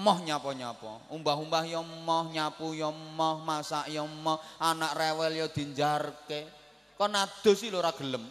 Moh nyapa-nyapa, umbah-umbah ya moh, nyapu ya moh, masak ya moh, anak rewel ya dinjarke. Kon adus lho ora gelem.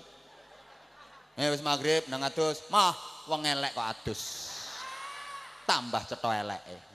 Eh wis magrib nang adus, mah wong elek kok adus. Tambah cetha eleke.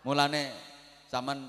Mulane zaman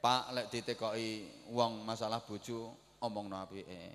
Pak lek ditekoki wong masalah bojo omongno apike.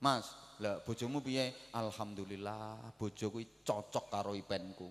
Mas, lah bojomu piye? Alhamdulillah, bojo kuwi cocok karo ipenku.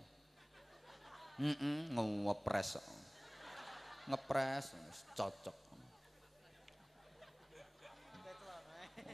Heeh, mm ngepres. Ngepres cocok.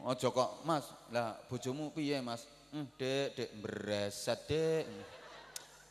Ojo kok, Mas. Lah bojomu piye, Mas? Hmm, Dek, Dek breset, Dek.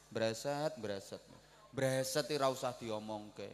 Breset, breset. Breset ora usah diomongke.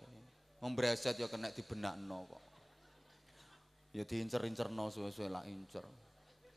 Wong breset ya kena dibenakno kok. Ya diincer-incerno suwe-suwe lak incer.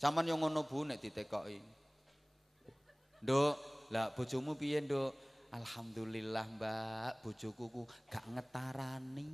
Saman yo ngono Bu nek ditekoki. Nduk, lah bojomu piye, Nduk? Alhamdulillah, Mbak, bojoku ku gak ngetarani.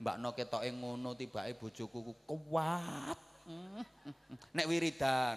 Mbak no ketoke ngono tibake bojoku ku kuat. Nek wiridan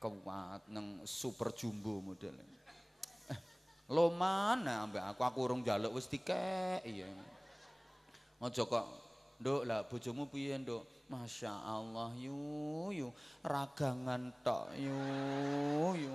kuat nang super jumbo modelnya. Loman nah ambek aku aku urung njaluk wis dikek iya. Aja kok Nduk lah bojomu piye Nduk? Masya Allah yu yu ragangan tok yu yu.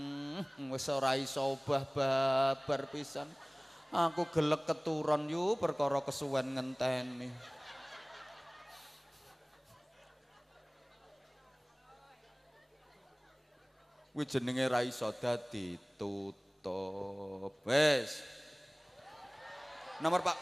Wis ora iso obah babar pisan. Aku gelek keturun yu perkara kesuwen ngenteni. Kuwi jenenge ra iso dadi tut tutup. Wes. Nomor Pak.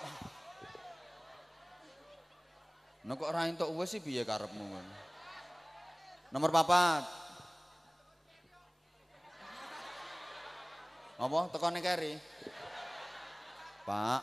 Nek kok ora entuk wis sih piye karepmu ngono. Nomor papat. Apa tekone keri? Pak,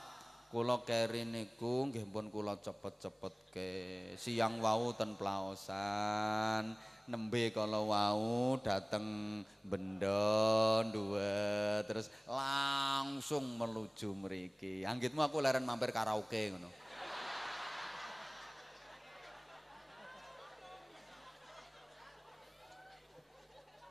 kula keri niku nggih pun kula cepet-cepetke. Siang wau ten plaosan, nembe kala wau dateng benda dua terus langsung menuju mriki. Anggitmu aku leren mampir karaoke ngono.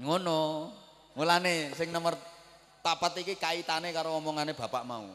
Ngono. Mulane sing nomor papat iki kaitane karo omongane bapak mau.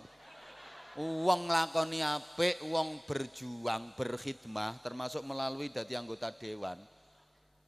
Uang lakoni apik, uang berjuang, berkhidmah termasuk melalui dadi anggota dewan.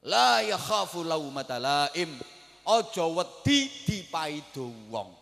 La yakhafu laumata laim. Aja wedi dipaido wong.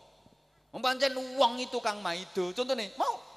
Umpancen wong itu Kang Maido, contohnya mau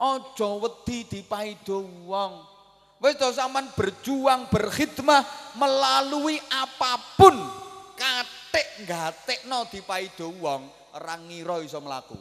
Aja wedi dipaido wong. Wis to sampean berjuang berkhidmah melalui apapun katik gatekno dipaido wong ora ngira iso mlaku.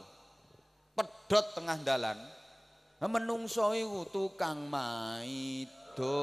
Pedhot tengah dalan. Menungso iku tukang maido.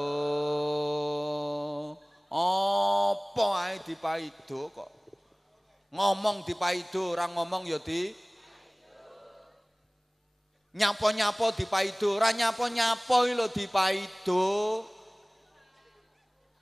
Apa ae dipaido kok. Ngomong dipaido, ora ngomong ya di Nyapo-nyapo dipaido, ora nyapo-nyapo lho dipaido.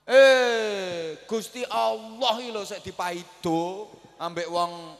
Eh, Gusti Allah lho sik dipaido ambek wong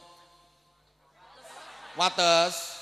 wates.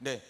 Nggih.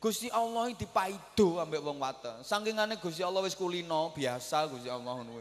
Gusti Allah dipaido ambek wong wates. Sangkingane Gusti Allah wis kulino, biasa Gusti Allah ngono.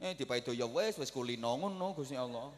Eh dipaido ya wis wis kulino ngono Gusti Allah.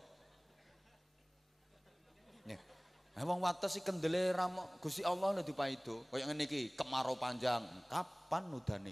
Nah, wong wates iki kendele ramok Gusti Allah lho dipaido. Kaya ngene iki, kemarau panjang. Kapan udane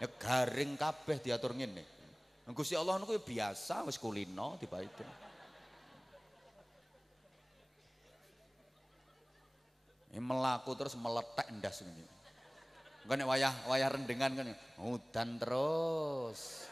Ya garing kabeh diatur ngene. Nah, Gusti Allah niku ya biasa wis kulino dipaido. Ini melaku terus meletek ndas ngene. Kan nek wayah wayah rendengan kan udan terus.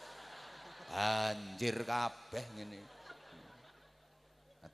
Banjir kabeh ngene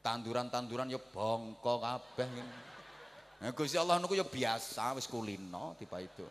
tanduran-tanduran ya bongko kabeh. Nah, Gusti Allah niku ya biasa wis kulino tiba itu.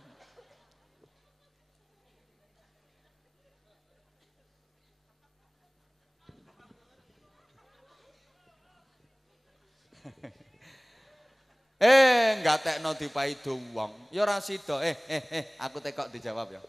eh, enggak tekno dipaido wong. Ya ora sida. Eh, eh, eh, aku tekok dijawab ya.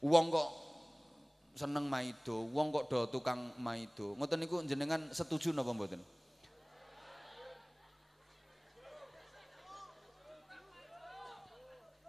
Wong kok seneng maido, wong kok do tukang maido. Ngoten niku jenengan setuju napa mboten?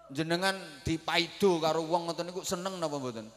Jenengan dipaido karo wong ngoten niku seneng napa mboten?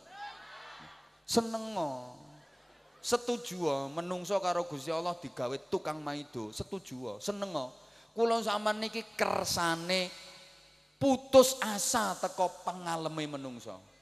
Seneng mo. Setuju menungso karo Gusti Allah digawe tukang maido, setuju seneng mo. Kula sampean niki kersane putus asa teko pengaleme menungso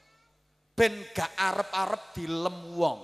ben gak arep-arep dilem wong.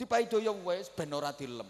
Dipaido ya wis ben ora dilem.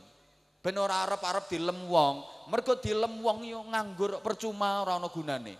Ben ora arep-arep dilem wong, mergo dilem wong yo nganggur percuma ora ana gunane.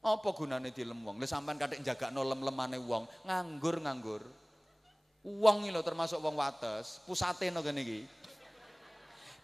Apa gunane dilem wong? Lah sampean kathik jagakno lem-lemane wong, nganggur-nganggur. Wong iki termasuk wong wates, pusate no kene iki.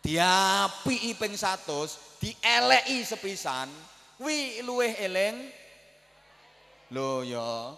Diapiki ping 100, dieleki sepisan, Wi luweh eling. Lho ya.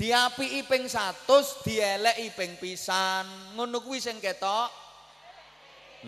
Diapiki ping 100 dieleki ping pisan. Ngono kuwi sing ketok.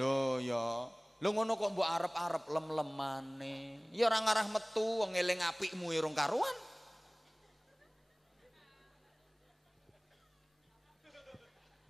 Lho ya. Lho ngono kok mbok arep-arep lem-lemane. Ya ora ngarah metu wong eling apikmu irung karuan.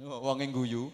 Wong guyu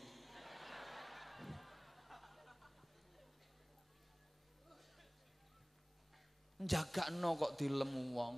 Jagakno kok dilemu wong.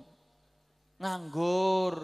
Nganggur.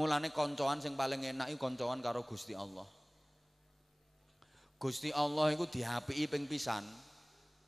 Mulane koncoan sing paling enak iku koncoan karo Gusti Allah. Gusti Allah iku diapiki ping pisan.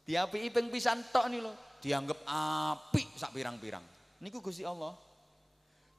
Diapiki ping pisan tok nih lho, dianggap apik sak pirang-pirang. Niku Gusti Allah.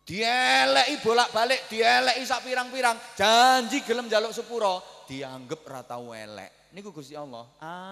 Dieleki bolak-balik, dieleki sak pirang-pirang, janji gelem jaluk sepuro, dianggap ra tau elek. Niku Gusti Allah,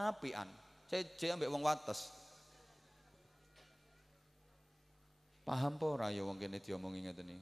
apian. Ceje ambek wong wates. Paham po ora ya wong kene diomongi ngeten iki?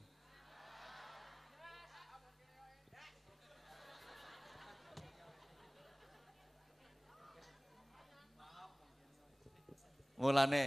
Mulane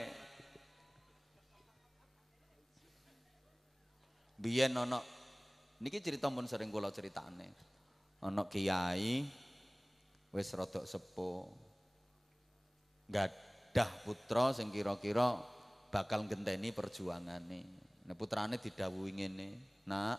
biyen ana niki cerita pun sering kula critane. Ana kiai wis rada sepuh. Gadah putra sing kira-kira bakal ngenteni perjuangane. Nek putrane didhawuhi ngene, "Nak,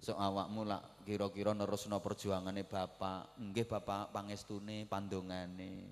sok awakmu lak kira-kira nerusno perjuangane bapak. Nggih bapak pangestune pandongane."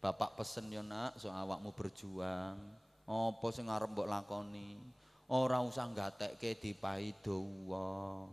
Bapak pesen yo nak, so awakmu berjuang. Apa sing arep mbok lakoni? Ora usah gatekke dipaido wong.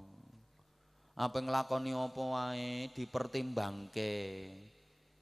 Apa nglakoni apa wae dipertimbangke.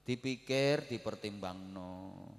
Dipikir, dipertimbangno.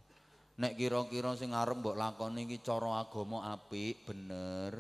Nek kira-kira sing arep mbok lakoni iki cara agama apik, bener.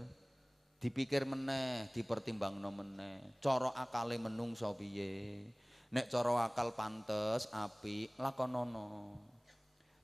Dipikir meneh, dipertimbangno meneh. Cara akale menungso piye? Nek cara akal pantes, apik, lakonono.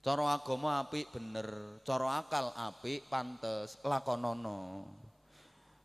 Cara agama apik bener, cara akal apik, pantes, lakonono.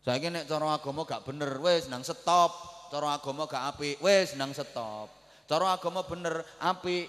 Saiki nek cara agama gak bener, wis nang stop. Cara agama gak apik, wis nang stop. Cara agama bener, apik.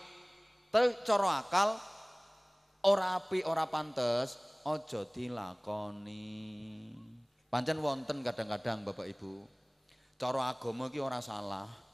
Tapi cara akal ora apik, ora pantes, aja dilakoni. Pancen wonten kadang-kadang Bapak Ibu. Cara agama iki ora salah.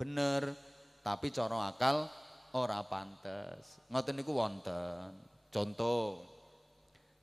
bener tapi cara akal ora pantes ngoten niku wonten contoh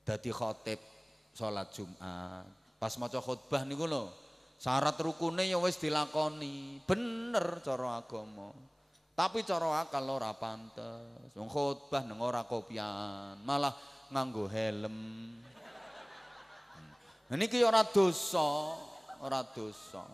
dadi khotib salat Jumat pas maca khutbah niku lho syarat rukune ya wis dilakoni bener cara agama tapi cara akal ora pantes wong khutbah nang ora kopian malah nganggo helm hmm. niki ora dosa ora dosa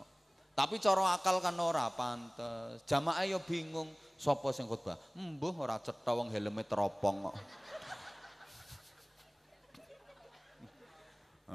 Tapi cara akal kan ora pantes. Jamaah yo bingung sapa sing khotbah. Embuh ora cetha wong helme teropong kok.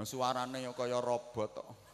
Suarane yo kaya robot kok.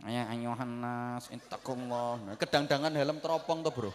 Ayah ayuhan nas intakumullah. Kedangdangan helm teropong to, Bro.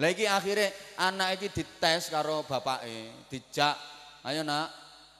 Lah iki akhire anak iki dites karo bapake, dijak, ayo nak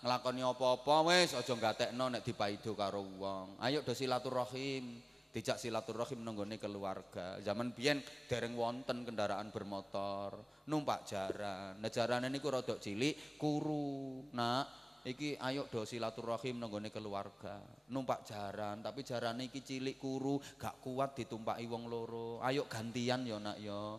nglakoni apa-apa wis aja gatekno nek dipaido karo wong. Ayo do silaturahim, dijak silaturahim nenggone keluarga. Zaman biyen dereng wonten kendaraan bermotor, numpak jaran. Nah jarane niku rada cilik, kuru. Nak, iki ayo do silaturahim nenggone keluarga. Numpak jaran tapi jaran iki cilik kuru gak kuat ditumpaki wong loro. Ayo gantian ya nak ya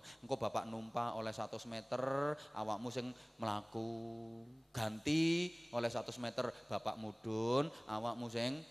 engko bapak numpak oleh 100 meter awakmu sing melaku ganti oleh 100 meter bapak mudun awakmu sing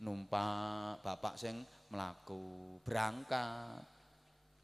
numpak bapak sing melaku berangkat.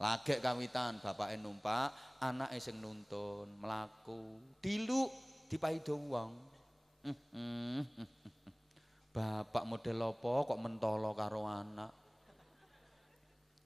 Lagek kawitan bapake numpak anake sing nuntun melaku dilu dipaido wong Bapak model apa kok mentolo karo anak?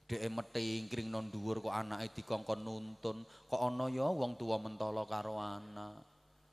Dek metingkring non dhuwur kok anake dikongkon nuntun. Kok ana ya wong tua mentolo karo anak?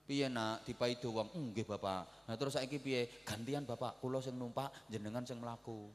Piye nak dipaido wong? Nggih Bapak. Nah terus saiki piye? Gantian Bapak, kula sing numpak, jenengan sing mlaku.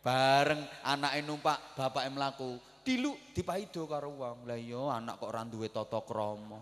Bareng anake numpak, bapake mlaku. Dilu dipaido karo wong. Lah iya anak kok ora duwe tata krama.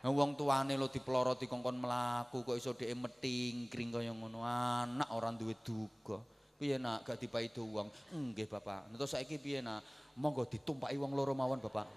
Wong tuane lo diploro dikongkon melaku kok iso dhek metingkring kaya ngono. Anak orang duwe duga. Piye nak gak dipaido wong? Nggih, Bapak. Terus saiki piye nak? Monggo ditumpaki wong loro mawon, Bapak.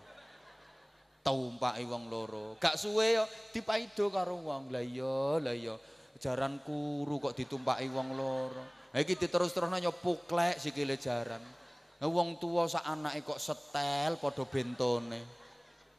Tumpaki wong loro. Gak suwe yo dipaido karo wong. Lah iya, lah iya. Jaran kuru kok ditumpaki wong loro. Ha iki diterus-terusno nyopuklek sikile jaran. Wong tua sak anake kok setel padha bentone.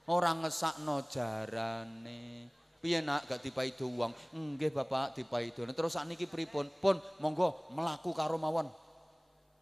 Orang ngesakno jarane. Piye nak gak dipaido wong? Nggih Bapak dipaido. Terus sakniki pripun? Pun monggo melaku karo mawon.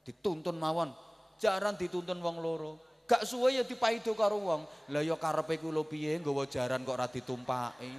Dituntun mawon. Jaran dituntun wong loro. Gak suwe ya dipaido karo wong. Lah ya karepe ku lho piye nggawa jaran kok ora ditumpaki.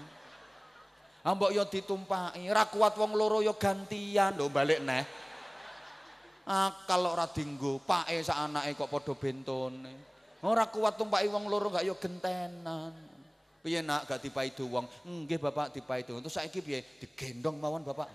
Ambok ya ditumpaki, ra kuat wong loro ya gantian lho balik neh. Akal ora dinggo, pake sak anake kok padha bentone. Ora kuat tumpaki wong loro gak yo gentenan. Piye nak gak dipaido wong? Nggih Bapak dipaido. Terus saiki piye? Digendong mawon Bapak.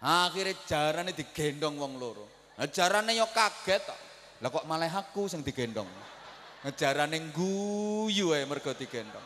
Akhirnya jarane digendong wong loro. Jarane yo kaget Lah kok malah aku sing digendong. Ngejarane guyu ae mergo digendong.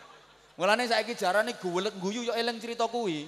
Mulane saiki jarane guwelet guyu ya eling cerita kuwi.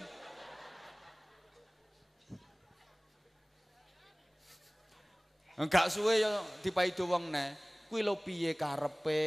Enggak suwe ya dipaido wong neh. Kuwi lho piye karepe?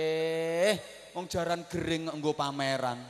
Wong jaran gering nggo pameran.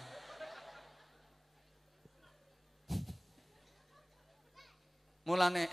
Mulane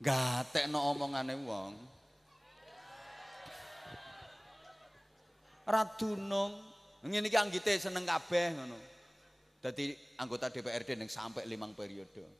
gatekno omongane wong. Ra dunung. Ngene iki anggite seneng kabeh ngono. Dadi anggota DPRD ning sampai limang periode.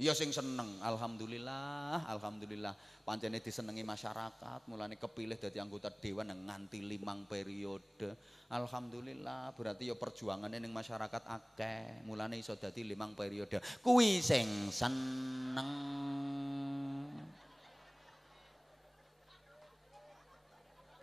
Iya sing seneng, alhamdulillah, alhamdulillah. Pancene disenengi masyarakat, mulane kepilih dadi anggota dewan nganti limang periode. Alhamdulillah, berarti ya perjuangannya ning masyarakat akeh, mulane iso dadi limang periode. Kuwi sing seneng.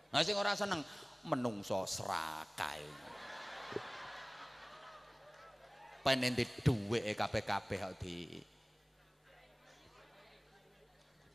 Nah sing ora seneng menungso serakai. Pengen duwe kabeh-kabeh di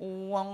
uang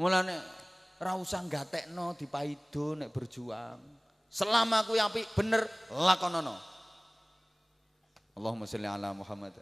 mulane ra usah gatekno dipaido nek berjuang. Selama kuwi apik bener lakonono. Allahumma sholli ala Muhammad.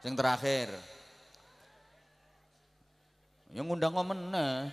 Yang terakhir. Yang ngundang meneh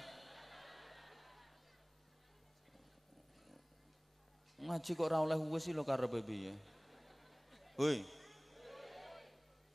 Ngaji kok ora oleh wis lho karepe piye? Hoi.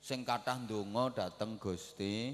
Sing kathah ndonga dateng Gusti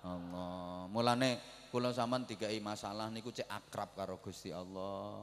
Allah. Mulane kula sampean dikai masalah niku cek akrab karo Gusti Allah.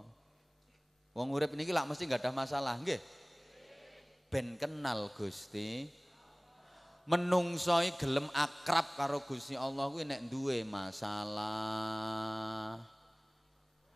Wong urip niki lak mesti nggak ada masalah, nggih. Ben kenal Gusti. Menungsoi gelem akrab karo Gusti Allah kuwi nek duwe masalah.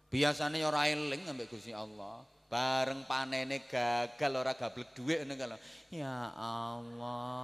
Biasanya ora eling ambek Gusti Allah bareng panene gagal ora gablek dhuwit ngene kalau ya Allah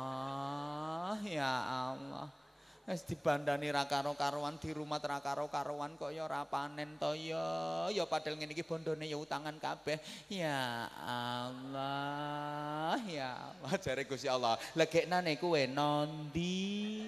ya Allah. Wis dibandani ra karo karuan di rumah ra karo karuan kok ya ora panen to ya? Ya padahal ngene iki bondone ya utangan kabeh. Ya Allah ya Allah. Jare Gusti Allah legeknane kuwe nondi?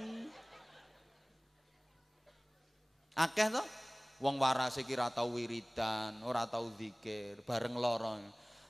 Akeh to Wong waras iki ora tau wiridan, ora tau zikir, bareng lara.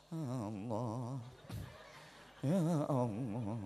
Allah. Ya Allah.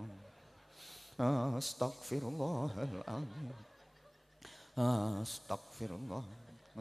Astagfirullahaladzim. Astagfirullah.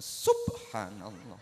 Subhanallah.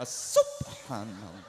Subhanallah.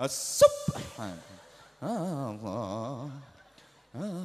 Subhanallah.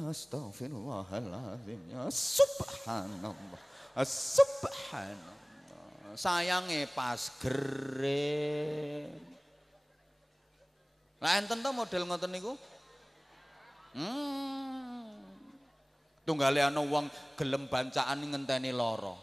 Astagfirullahaladzim. Subhanallah. Subhanallah sayange pas gere. Lah enten to model ngoten niku? Hmm. Tunggale ana wong gelem bancaan ngenteni lara.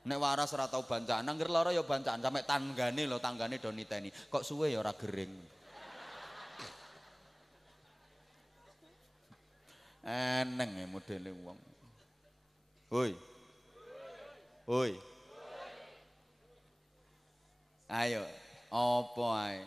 Nek waras ora tau bancaan, angger lara ya bancaan sampe tanggane lho, tanggane do niteni. Kok suwe ya ora gering. Eneng ya modele wong. Hoi. Hoi. Ayo, apa ae?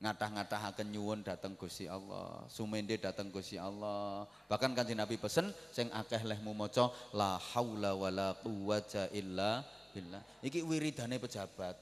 Ngatah-ngatahaken nyuwun dateng Gusti Allah, sumende dateng Gusti Allah. Bahkan Kanjeng Nabi pesen sing akeh lehmu maca la haula wala quwata illa billah. Iki wiridane pejabat.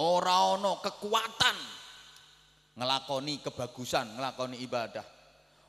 Ora kekuatan ngelakoni kebagusan, ngelakoni ibadah.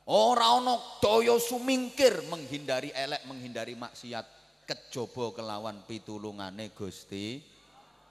Ora daya sumingkir menghindari elek, menghindari maksiat kejaba kelawan pitulungane Gusti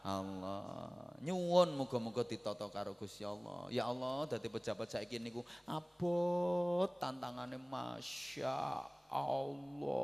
Allah. Nyuwun muga-muga ditata karo Gusti Allah. Ya Allah, dadi pejabat saiki niku abot tantangane Masya Allah.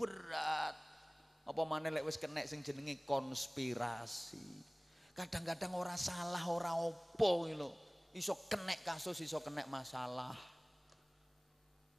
Berat. Apa maneh lek wis kenek sing jenenge konspirasi. Kadang-kadang ora salah, ora opo lho. Iso kenek kasus, iso kenek masalah.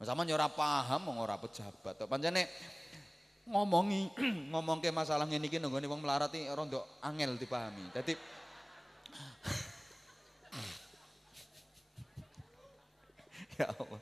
Sama ora paham wong ora pejabat. Pancene ngomongi ngomongke masalah ngene iki nggone wong melarat iki rada angel dipahami. Dadi Ya Allah.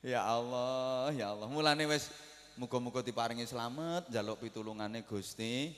Ya Allah, ya Allah. Mulane wis muga-muga diparingi selamat, njaluk pitulungane Gusti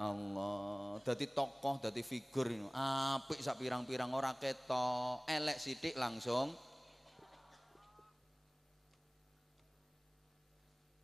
Allah, dadi tokoh, dadi figur ini. Apik sak pirang-pirang ora ketok, elek sithik langsung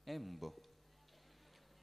Embo.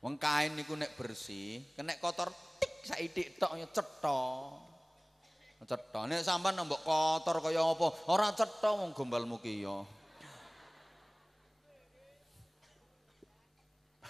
Wong kain niku nek bersih, kenek kotor tik saidik tok ya cetha. Cetha. Nek sampean mbok kotor kaya apa, ora cetha wong gombalmu ki ya.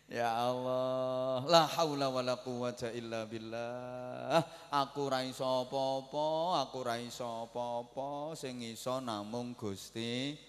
Ya Allah, la haula wala quwata illa billah. Aku ra iso apa-apa, aku ra iso apa-apa, sing iso namung Gusti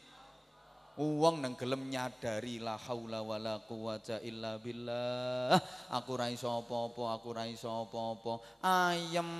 Uang nang gelem nyadari la haula wala quwata illa billah. Aku ra iso apa-apa, aku ra iso apa-apa. Ayem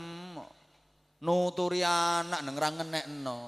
nuturi anak nang ra ngenekno.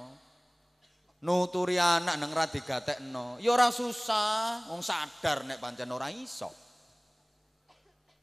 Nuturi anak nang ra digatekno. Ya ora susah, wong sadar nek pancen ora iso.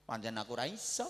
Pancen aku ora iso.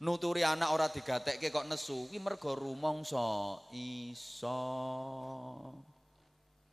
Nuturi anak ora digatekke kok nesu, ki mergo rumangsa iso.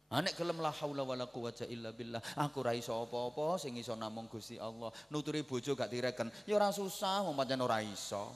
Anek gelem la haula wala quwata illa billah. Aku ra iso apa-apa sing iso namung Gusti Allah. Nuturi bojo gak direken, ya ora susah wong pancen ora iso.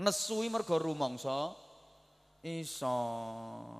Nesui mergo rumangsa iso.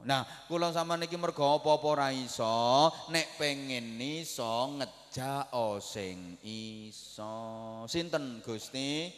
Nah, kula sama niki mergo apa-apa ora iso, nek pengen iso ngejak sing iso. Sinten Gusti?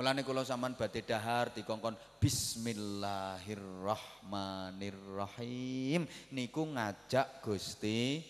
Mulane kula sampean badhe dahar dikongkon bismillahirrahmanirrahim. Niku ngajak Gusti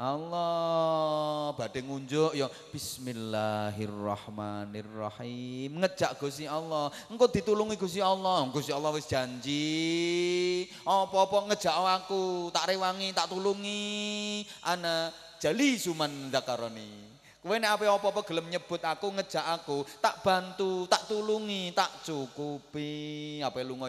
Allah. Badhe ngunjuk ya bismillahirrahmanirrahim. Ngejak Gusti Allah. Engko ditulungi Gusti Allah. Gusti Allah wis janji apa-apa ngejak aku tak rewangi tak tulungi. Ana jali suman dakaroni Kowe nek apa-apa gelem nyebut aku, ngejak aku, tak bantu, tak tulungi, tak cukupi. Apa lunga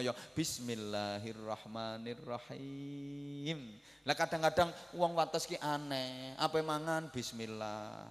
ya bismillahirrahmanirrahim. Lah kadang-kadang uang wates ki aneh, apa mangan bismillah.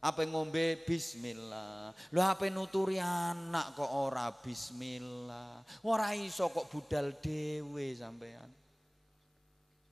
Apa ngombe bismillah. Lho apa nuturi anak kok ora bismillah. Ora iso kok budal dhewe sampean.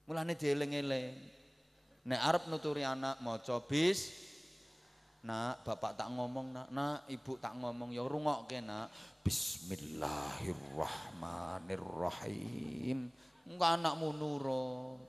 Mulane dieling-eling. Nek arep nuturi anak maca bis Nak, bapak tak ngomong nak, nak, ibu tak ngomong ya rungokke nak. Bismillahirrahmanirrahim. Enggak anakmu nurut.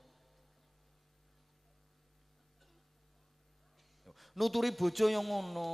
Nuturi bojo yang ngono.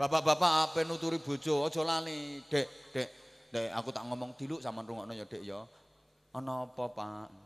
Bapak-bapak apa nuturi bojo aja lali. Dek, dek, dek aku tak ngomong dulu sama rungokno ya dek ya. Ana apa, Pak?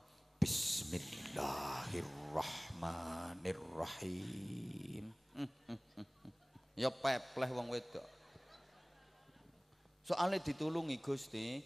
Bismillahirrahmanirrahim. ya pepleh wong wedok. Soalnya ditulungi Gusti.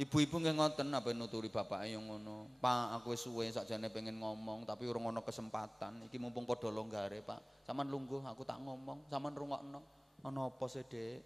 Ibu-ibu nggih ngoten apa nuturi bapak yang ngono. Pak, aku wis suwe sakjane pengen ngomong tapi urung ana kesempatan. Iki mumpung padha longgare, Pak. Saman lungguh aku tak ngomong, saman rungokno. Ana apa sih, Dek?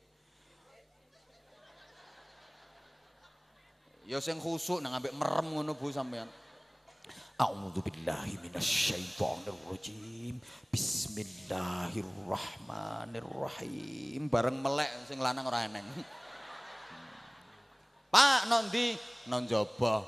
Ya sing khusuk nang ambek merem ngono Bu sampean. A'udzu billahi minasyaitonir rajim. Bismillahirrahmanirrahim. Bareng melek sing lanang ora eneng. Pak, nang ndi? Nang jaba.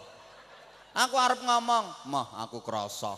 Aku arep ngomong, mah aku krasa.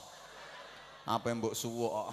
Apa mbok suwuk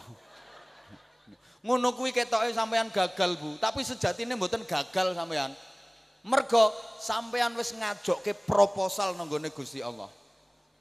Ngono kuwi ketoke sampean gagal, Bu. Tapi sejatine mboten gagal sampean. Mergo sampean wis ngajokke proposal nang Gusti Allah.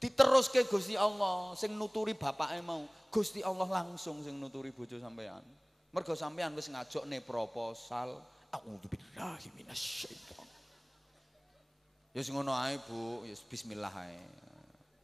Diteruske Gusti Allah sing nuturi bapake mau. Gusti Allah langsung sing nuturi bojo sampean. Mergo sampean wis ngajokne proposal. A'udzubillahi minasyaiton. Ya sing ngono ae, Bu. Ya bismillah ae.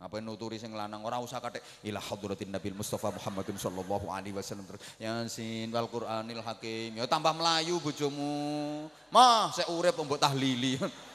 Apa nuturi sing lanang ora usah kathek ila hadratin Nabi Mustafa Muhammadin sallallahu alaihi wasallam terus Yasin wal Qur'anil Hakim. Ya tambah melayu bojomu. Mah sik urip mbok tahlili.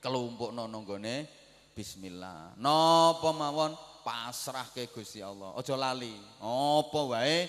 Kelumpuk nono nggone bismillah. Napa mawon pasrah ke Gusti Allah. Aja lali. Apa wae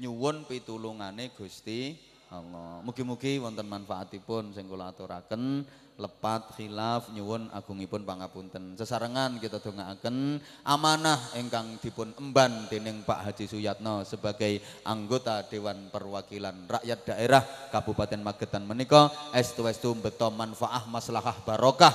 nyuwun pitulungane Gusti Allah. Mugi-mugi wonten manfaatipun sing kula aturaken lepat khilaf nyuwun agungipun pangapunten. Sesarengan kita dongaaken amanah ingkang dipun emban dening Pak Haji Suyatno sebagai anggota Dewan Perwakilan Rakyat Daerah Kabupaten Magetan menika estu-estu beto manfaah maslahah barokah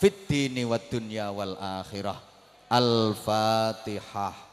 fit dini wa dunya wal akhirah. Al-Fatihah.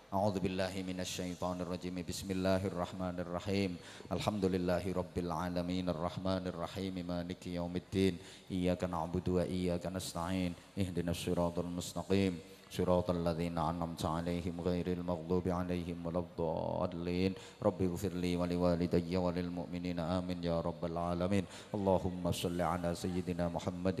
أعوذ بالله من الشيطان الرجيم. بسم الله الرحمن الرحيم. الحمد لله رب العالمين. الرحمن الرحيم. مالك يوم الدين. إياك نعبد وإياك نستعين. اهدنا الصراط المستقيم. صراط الذين أنعمت عليهم غير المغضوب عليهم ولا الضالين. رب اغفر لي ولوالدي وللمؤمنين. آمين يا رب العالمين. اللهم صل على سيدنا محمد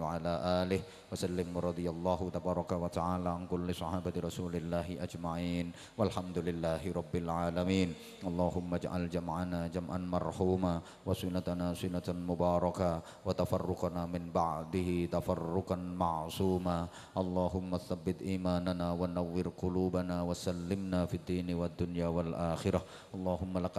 وعلى آله وسلم رضي الله تبارك وتعالى عن كل صحابة رسول الله أجمعين والحمد لله رب العالمين. اللهم اجعل جمعنا جمعا مرحوما وسنتنا سنة مباركة وتفرقنا من بعده تفرقا معصوما. اللهم ثبت إيماننا ونور قلوبنا وسلمنا في الدين والدنيا والآخرة. اللهم لك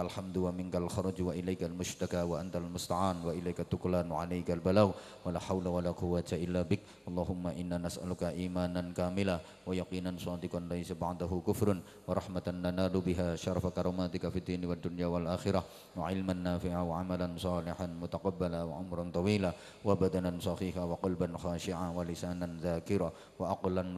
الحمد ومنك الخرج وإليك المشتكى وأنت المستعان وإليك التكلان وعليك البلاغ. ولا حول ولا قوة إلا بك. اللهم إنا نسألك إيمانا كاملا ويقينا صادقا ليس بعده كفر ورحمة ننال بها شرف كراماتك في الدين والدنيا والآخرة وعلما نافعا وعملا صالحا متقبلا وعمرا طويلا وبدنا صحيحا وقلبا خاشعا ولسانا ذاكرا وعقلا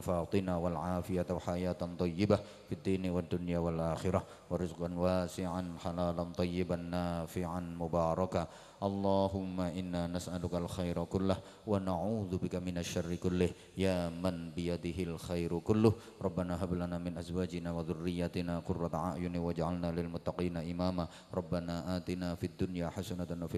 فاطنا والعافية وحياة طيبة في الدين والدنيا والآخرة ورزقا واسعا حلالا طيبا نافعا مباركا. اللهم إنا نسألك الخير كله ونعوذ بك من الشر كله. يا من بيده الخير كله. ربنا هب لنا من أزواجنا وذرياتنا قرة أعين واجعلنا للمتقين إماما. ربنا آتنا في الدنيا حسنة وفي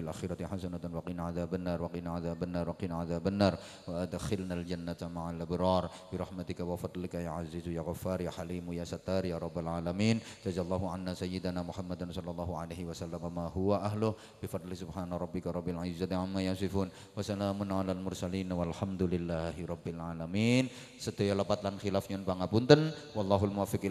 الآخرة حسنة وقنا عذاب النار وقنا عذاب النار وقنا عذاب النار. وأدخلنا الجنة مع الأبرار. برحمتك وفضلك يا عزيز يا غفار يا حليم يا ستار يا رب العالمين. جزا الله Allahu anna sayyidana Muhammadan sallallahu alaihi wasallam ma huwa ahlu bi fadli subhana rabbika rabbil izzati amma yasifun wa salamun alal mursalin walhamdulillahi rabbil alamin. Sedaya lepat lan khilaf nyun pangapunten. Wallahul muwaffiq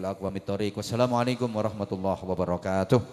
ila aqwamit thoriq wassalamualaikum warahmatullahi wabarakatuh.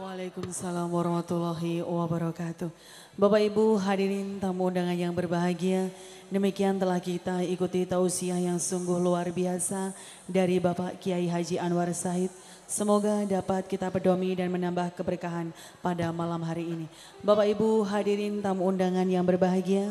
Waalaikumsalam warahmatullahi wabarakatuh. Bapak Ibu hadirin tamu undangan yang berbahagia Demikian telah kita ikuti tausiah yang sungguh luar biasa dari Bapak Kiai Haji Anwar Said. Semoga dapat kita pedomi dan menambah keberkahan pada malam hari ini. Bapak Ibu hadirin tamu undangan yang berbahagia,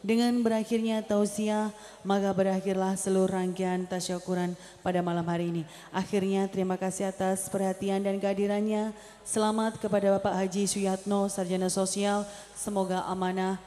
dengan berakhirnya tausiah, maka berakhirlah seluruh rangkaian tasyakuran pada malam hari ini. Akhirnya terima kasih atas perhatian dan kehadirannya. Selamat kepada Bapak Haji Suyatno, Sarjana Sosial. Semoga amanah.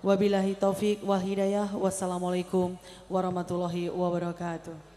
Wabillahi taufik wa hidayah. Wassalamualaikum warahmatullahi wabarakatuh.